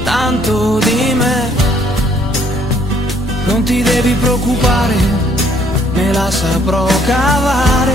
Tanto di me, non ti devi preoccupare, me la saprò cavare.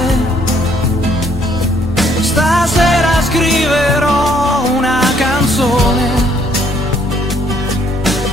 Stasera scriverò una canzone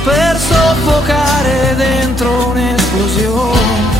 per soffocare dentro un'esplosione.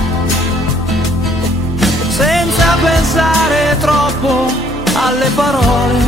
Pensare troppo alle parole,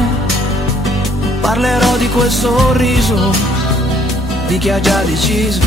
parlerò di quel sorriso di chi ha già deciso.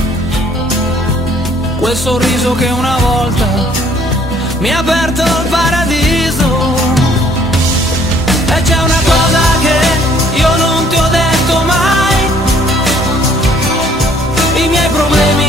Quel sorriso che una volta mi ha aperto il paradiso. E c'è una cosa che io non ti ho detto mai. I miei problemi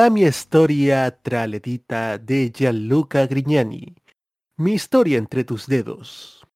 La mia storia traletita de Gianluca Grignani. Mi historia entre tus dedos.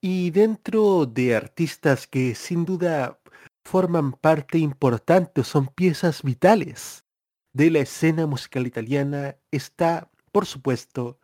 Y dentro de artistas que sin duda forman parte importante o son piezas vitales de la escena musical italiana está, por supuesto,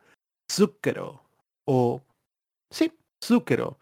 Zucchero o sí, Zucchero.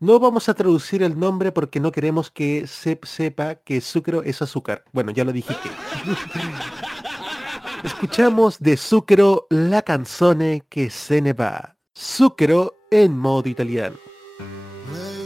No vamos a traducir el nombre porque no queremos que se sepa que Zucchero es azúcar. Bueno, ya lo dije que. Escuchamos de Zucchero la canzone che se ne va. Zucchero en modo italiano.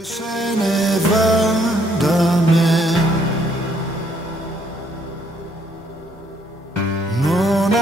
se ne va da me. Non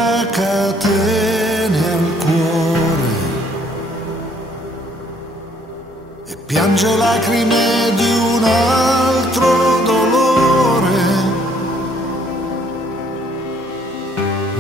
piange lacrime di un altro dolore.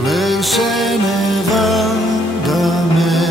Lei se ne va da me.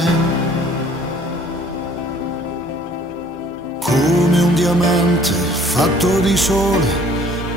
Come un diamante fatto di sole,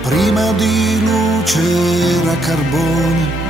prima di luce era carbone.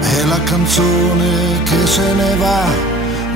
È la canzone che se ne va,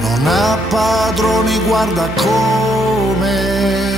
non ha padroni, guarda come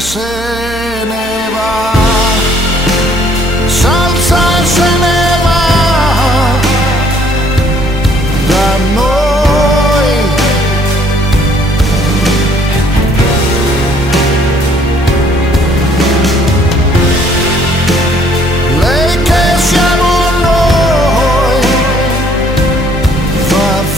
se ne va.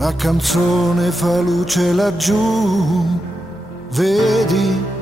La canzone fa luce laggiù, vedi?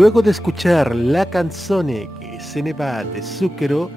Luego de escuchar la canzone que se ne va de Zucchero,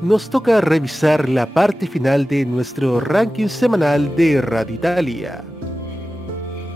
nos toca revisar la parte final de nuestro ranking semanal de Radio Italia.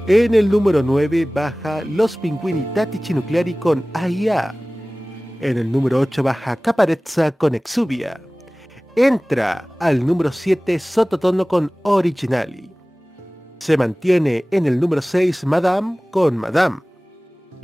En el número 9 baja Los Pinguini Tattici Nucleari con AIA. En el número 8 baja Caparezza con Exubia. Entra al número 7 Sototono con Originali. Se mantiene en el número 6 Madame con Madame.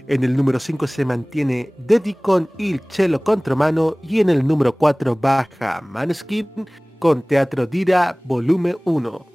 En el número 5 se mantiene Deddy con Il Cello Contromano y en el número 4 baja Maneskin con Teatro Dira Volumen 1.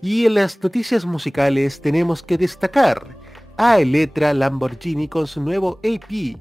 Y en las noticias musicales tenemos que destacar a Electra Lamborghini con su nuevo AP,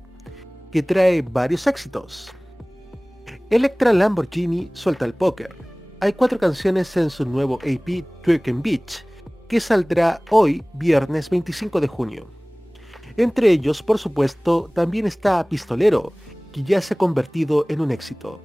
que trae varios éxitos. Electra Lamborghini suelta el póker. Hay cuatro canciones en su nuevo AP Twerking Beach, que saldrá hoy, viernes 25 de junio. Entre ellos, por supuesto, también está Pistolero, que ya se ha convertido en un éxito.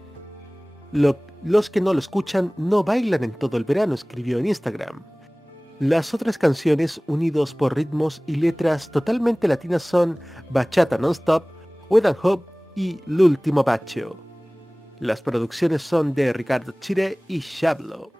los que no lo escuchan no bailan en todo el verano, escribió en Instagram. Las otras canciones, unidos por ritmos y letras totalmente latinas, son Bachata Non-Stop, Wed and Hope y L'Ultimo Bacio. Las producciones son de Ricardo Chire y Shablo.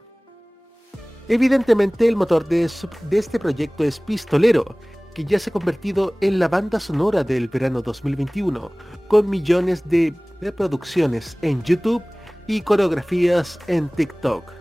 Evidentemente el motor de, este proyecto es Pistolero, que ya se ha convertido en la banda sonora del verano 2021, con millones de reproducciones en YouTube y coreografías en TikTok.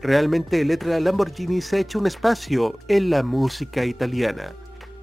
Realmente Letra Lamborghini se ha hecho un espacio en la música italiana.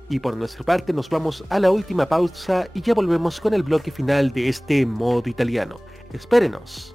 Y por nuestra parte nos vamos a la última pausa y ya volvemos con el bloque final de este modo italiano. Espérenos.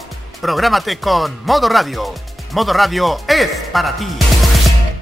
Prográmate con Modo Radio. Modo Radio es para ti.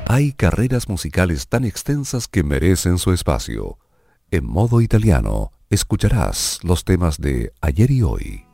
Hay carreras musicales tan extensas que merecen su espacio. En modo italiano, escucharás los temas de ayer y hoy.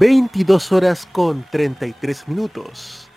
...22 horas con 33 minutos...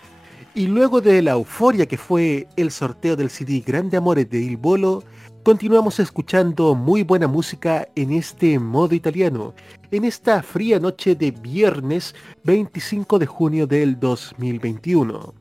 ...y luego de la euforia que fue... ...el sorteo del CD Grande Amores de Il Bolo Continuamos escuchando muy buena música en este modo italiano, en esta fría noche de viernes 25 de junio del 2021.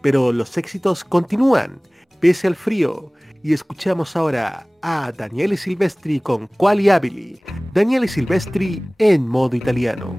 Pero los éxitos continúan, pese al frío, y escuchamos ahora a Daniele Silvestri con Quali Abili. Daniele Silvestri en modo italiano.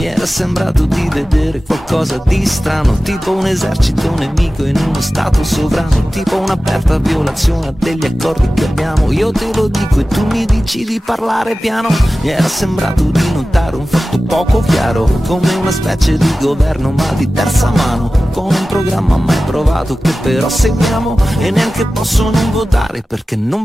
Mi era sembrato di vedere qualcosa di strano, tipo un esercito nemico in uno stato sovrano, tipo un'aperta violazione degli accordi che abbiamo. Io te lo dico e tu mi dici di parlare piano. Mi era sembrato di notare un fatto poco chiaro, come una specie di governo ma di terza mano, con un programma mai provato che però seguiamo e neanche posso non votare perché non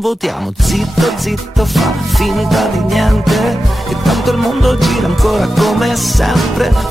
votiamo. Zitto, zitto, fa finta di niente, che tanto il mondo gira ancora come sempre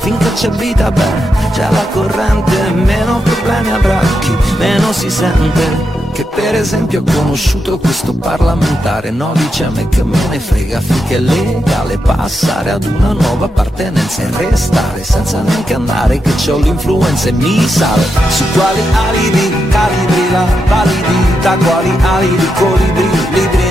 Finché c'è vita, beh, c'è la corrente Meno problemi avrà chi meno si sente. Che per esempio ho conosciuto questo parlamentare No dice a me che me ne frega finché è legale Passare ad una nuova appartenenza e restare Senza neanche andare che c'ho l'influenza e mi sale Su quali ali di calibri la validità Quali ali di colibri, libri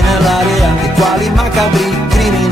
nell'area E quali macabri crimini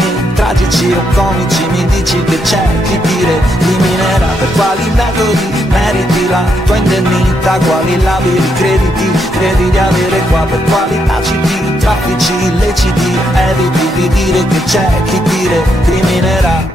tragici o comici mi dici che c'è chi ti eliminerà per quali metodi meriti la tua indennità quali labili crediti credi di avere qua per quali taciti traffici illeciti eviti di dire che c'è chi ti recriminerà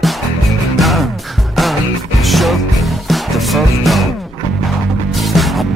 uh, uh, show the fuck up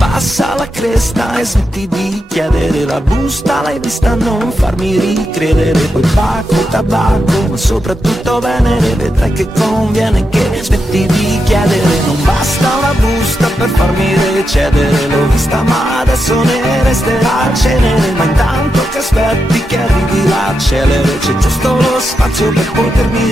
Abbassa la cresta e smetti di chiedere la busta. L'hai vista non farmi ricredere. Poi pacco, tabacco, ma soprattutto venere. Vedrai che conviene che smetti di chiedere. Non basta una busta per farmi recedere. L'ho vista ma adesso ne resterà cenere. Ma intanto che aspetti che arrivi la celere. C'è giusto lo spazio per potermi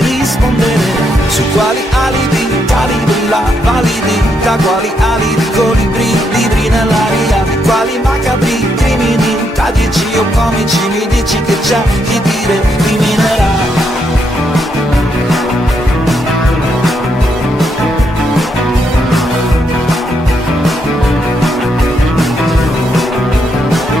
rispondere Su quali alibi, calibri la validità Quali ali di colibri, libri nell'aria quali macabri crimini, tragici o comici Mi dici che c'è chi dire criminerà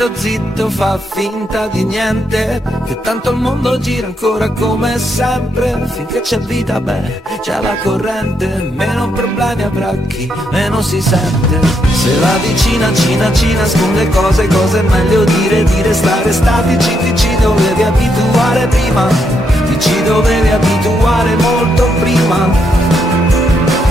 Zitto, zitto, fa finta di niente Che tanto il mondo gira ancora come sempre. Finché c'è vita, beh, c'è la corrente Meno problemi avrà chi meno si sente. Se la vicina, cina, ci nasconde cose Cose è meglio dire, dire stare statici. Ti ci dovevi abituare prima Ti ci dovevi abituare molto prima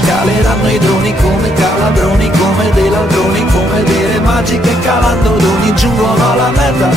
caleranno i droni come calabroni, come dei ladroni, come delle magiche calando d'ogni giungono alla meta,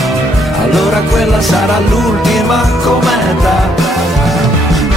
allora quella sarà l'ultima cometa.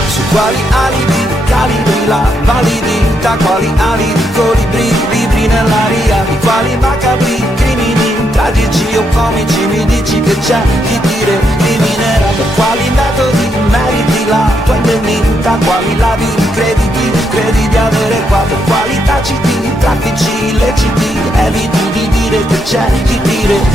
Su quali alibi, calibri la validità, quali alibi, colibri, libri nell'aria, di quali macabri crimini, tragici o comici, mi dici che c'è chi dire criminerà, per quali metodi meriti la tua indennità, quali lavi crediti, credi di avere qua, per quali taciti, traffici illeciti, eviti di dire che c'è chi dire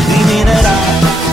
criminerà.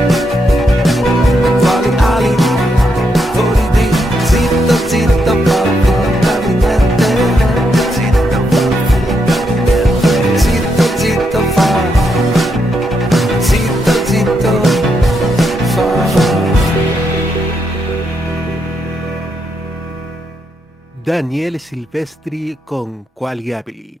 Silvestri con Quali Abili.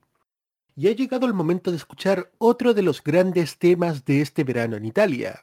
Y ha llegado el momento de escuchar otro de los grandes temas de este verano en Italia.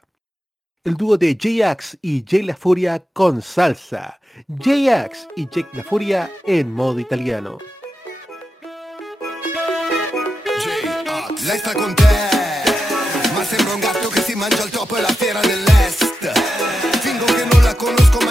El dúo de J-Ax y Jay La Furia con salsa. J-Ax y Jake La Furia en modo italiano.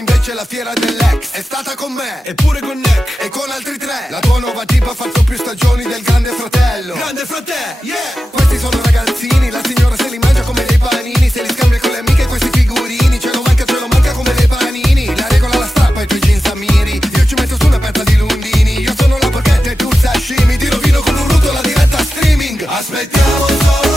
Invece la fiera dell'ex. È stata con me, eppure con Nick, e con altri tre. La tua nuova tipa ha fatto più stagioni del grande fratello. Grande fratello, yeah! Questi sono ragazzini, la signora se li mangia come dei panini. Se li scambia con le amiche questi figurini. Ce lo manca, ce lo manca come dei panini. La regola la strappa ai tuoi jeans a miri. Io ci metto su una pezza di lundini. Io sono la porchetta e tu sashimi. Ti rovino con un ruto la diretta streaming. Aspettiamo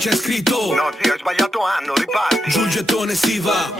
c'è scritto. No zio hai sbagliato anno, riparti. Sul gettone si va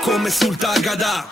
Come sul Tagada.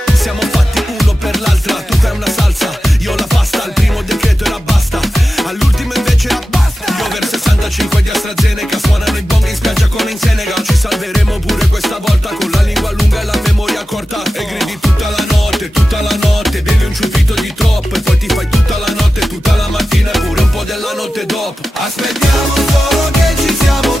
Siamo fatti uno per l'altra Tu fai una salsa, io la pasta Il primo decreto era basta. All'ultimo invece era basta. Io over 65 di AstraZeneca Suonano i bong in spiaggia come in Senegal. Ci salveremo pure questa volta Con la lingua lunga e la memoria corta. E gridi tutta la notte, tutta la notte. Bevi un ciuffito di troppo E poi ti fai tutta la notte, tutta la mattina E pure un po' della notte dopo. Aspettiamo solo che ci siamo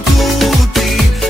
tutti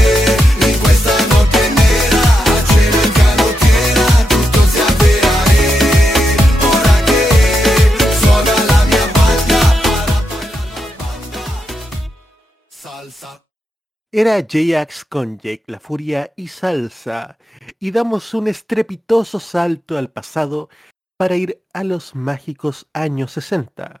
Era J-Ax con Jake la Furia y Salsa, y damos un estrepitoso salto al pasado para ir a los mágicos años 60,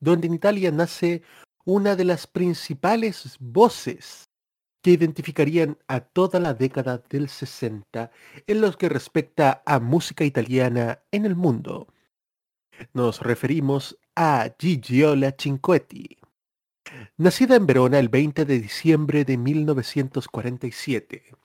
donde en Italia nace una de las principales voces que identificarían a toda la década del 60 en lo que respecta a música italiana en el mundo. Nos referimos a Gigiola Cinquetti. Nacida en Verona el 20 de diciembre de 1947.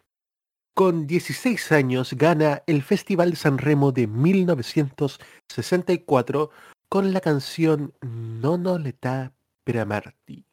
Con 16 años gana el Festival Sanremo de 1964 con la canción Nono l'età per amarti.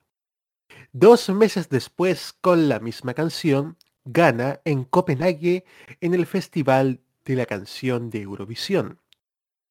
Dos meses después, con la misma canción, gana en Copenhague en el Festival de la Canción de Eurovisión,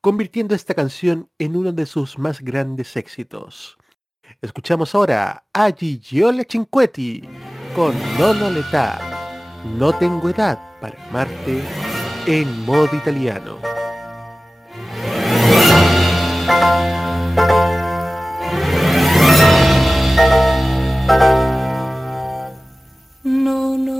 convirtiendo esta canción en uno de sus más grandes éxitos. Escuchamos ahora a Gigiole Cinquetti con Nono l'età, No tengo edad para amarte en modo italiano.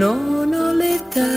Non ho l'età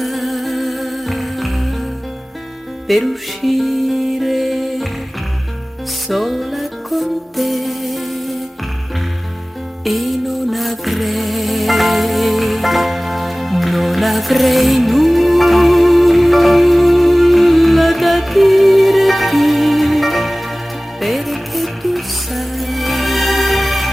per uscire sola con te e non avrei, non avrei nulla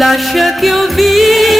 Lascia che io viva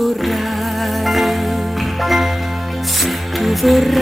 vorrai, se tu vorrai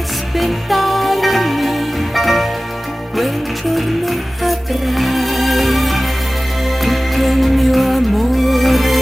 aspettarmi, quel giorno avrai tutto il mio amore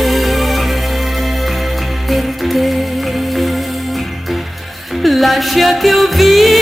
per te. Lascia che io viva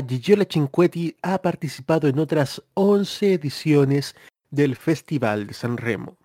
Gigiola Cinquetti ha participado en otras 11 ediciones del Festival de San Remo.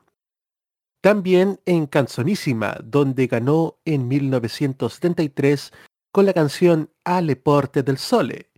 También en Canzonísima, donde ganó en 1973 con la canción Ale Porte del Sole,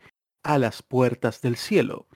a las puertas del cielo.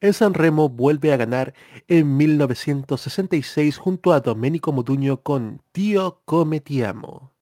En San Remo vuelve a ganar en 1966 junto a Domenico Moduño con Tío Come Ti Amo.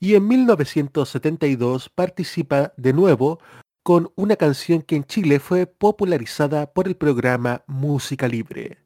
Y en 1972 participa de nuevo con una canción que en Chile fue popularizada por el programa Música Libre.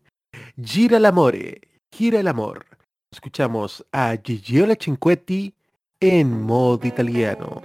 Gira l'amore, gira el amor. Escuchamos a Gigiola Cinquetti, en modo italiano.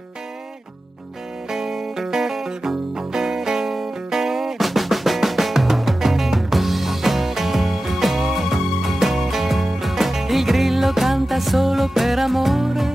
Il grillo canta solo per amore,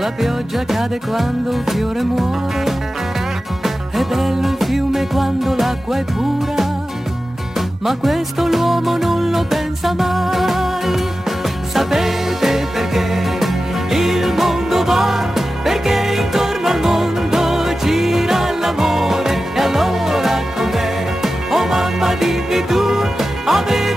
la pioggia cade quando un fiore muore, bello il fiume quando l'acqua è pura, ma questo l'uomo non lo pensa mai. Sapete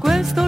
questo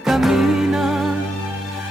cammina.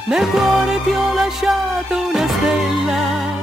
Nel cuore ti ho lasciato una stella,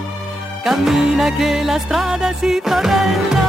cammina che la strada si fa bella.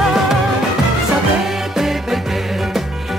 Sapete perché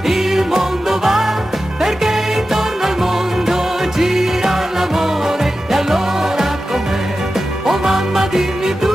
il mondo va? Perché intorno al mondo gira l'amore. E allora com'è? Oh mamma dimmi tu,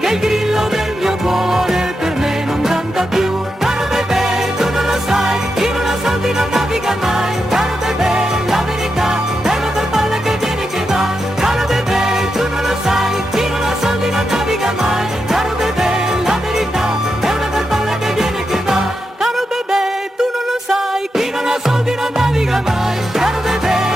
che il grillo del mio cuore per me non canta più. Caro bebè, tu non lo sai, chi non ha soldi non naviga mai.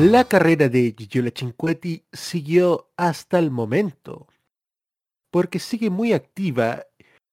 La carrera de Gigiola Cinquetti siguió hasta el momento, porque sigue muy activa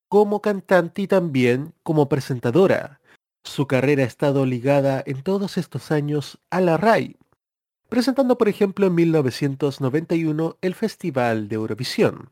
como cantante y también como presentadora. Su carrera ha estado ligada en todos estos años a la RAI, presentando por ejemplo en 1991 el Festival de Eurovisión.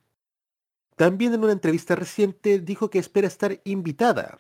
También en una entrevista reciente dijo que espera estar invitada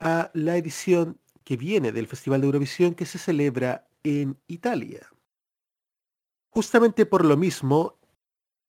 a la edición que viene del Festival de Eurovisión que se celebra en Italia. Justamente por lo mismo,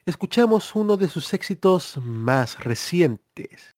escuchamos uno de sus éxitos más recientes,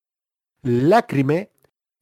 Lacrime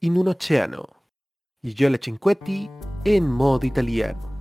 in un oceano, y Giola Cinquetti en modo italiano.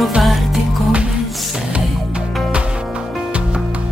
Per ritrovarti come sei.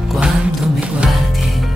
Quando mi guardi,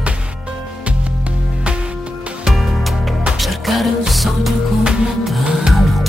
cercare un sogno con la mano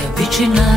e avvicinarlo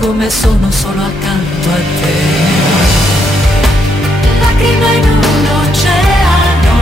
come sono solo accanto a te. Lacrima in un oceano,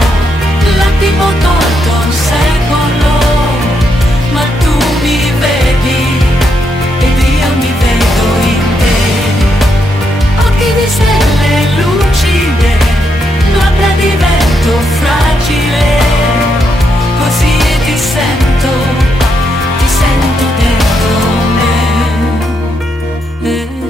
l'attimo tolto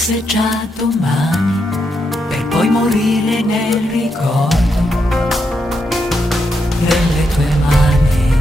fosse già domani, per poi morire nel ricordo delle tue mani.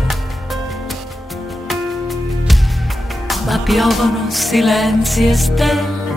Ma piovono silenzi e stelle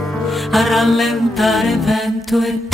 a rallentare vento e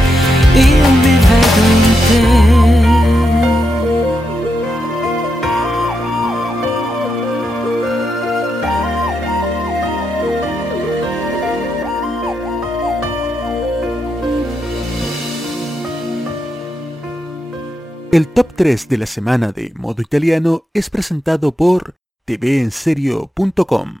top 3 de la semana de modo italiano es presentado por tvenserio.com.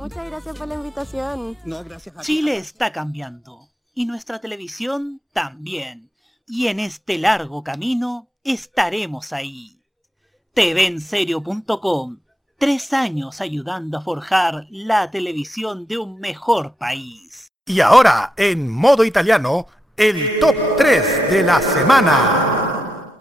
Muchas gracias por la invitación. No, gracias a Chile está cambiando y nuestra televisión también. Y en este largo camino estaremos ahí. TVenserio.com Tres años ayudando a forjar la televisión de un mejor país. Y ahora, en modo italiano, el top 3 de la semana.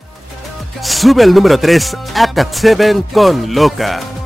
Sube al número 3 a Cat 7 con Loca.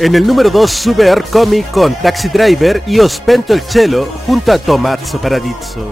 En el número 2 sube Arcomi con Taxi Driver y Ospento el Cielo junto a Tomazzo Paradiso.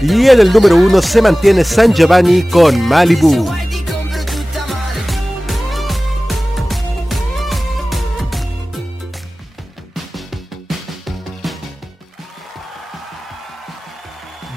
Y en el número 1 se mantiene San Giovanni con Malibu.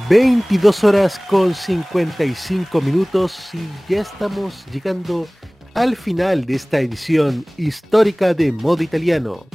...22 horas con 55 minutos... ...y ya estamos llegando al final de esta edición histórica de modo italiano...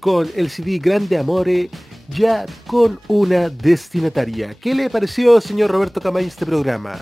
...con el CD Grande Amore... ...ya con una destinataria... ¿Qué le pareció, señor Roberto Camaño, este programa?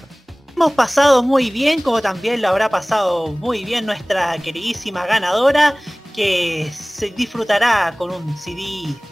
Hemos pasado muy bien, como también lo habrá pasado muy bien nuestra queridísima ganadora, que se disfrutará con un CD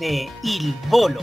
de Il Bolo.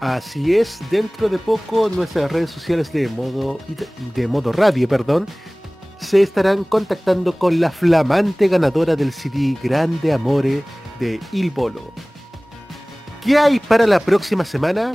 Así es, dentro de poco nuestras redes sociales de modo, de modo radio, perdón, se estarán contactando con la flamante ganadora del CD Grande Amore de Il Bolo. ¿Qué hay para la próxima semana?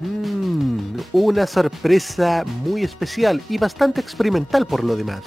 Mm, una sorpresa muy especial y bastante experimental por lo demás.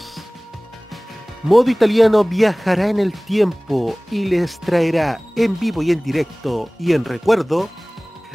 Modo Italiano viajará en el tiempo y les traerá en vivo y en directo y en recuerdo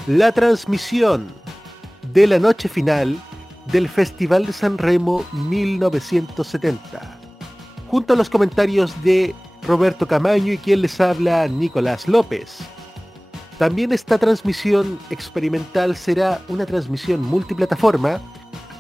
la transmisión de la noche final del Festival de San Remo 1970. Junto a los comentarios de Roberto Camaño y quien les habla Nicolás López. También esta transmisión experimental será una transmisión multiplataforma,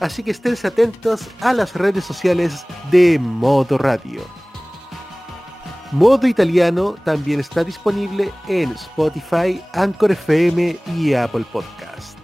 así que estén atentos a las redes sociales de Modo Radio. Modo Italiano también está disponible en Spotify, Anchor FM y Apple Podcast.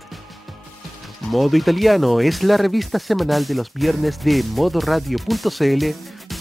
Modo Italiano es la revista semanal de los viernes de modoradio.cl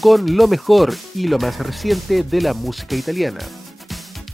con lo mejor y lo más reciente de la música italiana.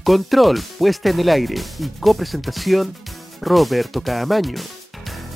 Control, puesta en el aire y copresentación, Roberto Caamaño.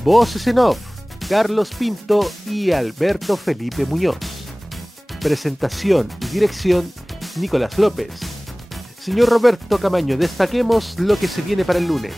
Voces en off, Carlos Pinto y Alberto Felipe Muñoz. Presentación y dirección, Nicolás López. Señor Roberto Camaño, destaquemos lo que se viene para el lunes.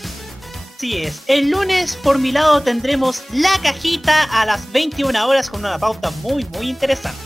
Así es, el lunes por mi lado tendremos la cajita a las 21 horas con una pauta muy muy interesante.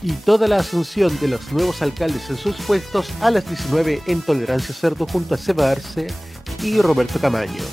Y toda la asunción de los nuevos alcaldes en sus puestos a las 19 en Tolerancia Cerdo junto a Seba Arce y Roberto Camaño.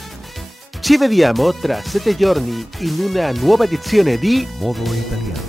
Ci vediamo tra sette giorni in una nuova edizione di Modo Italiano.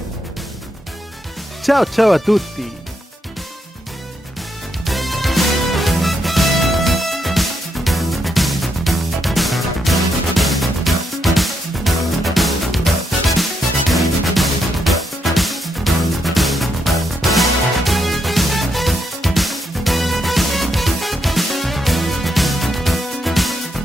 Ciao ciao a tutti!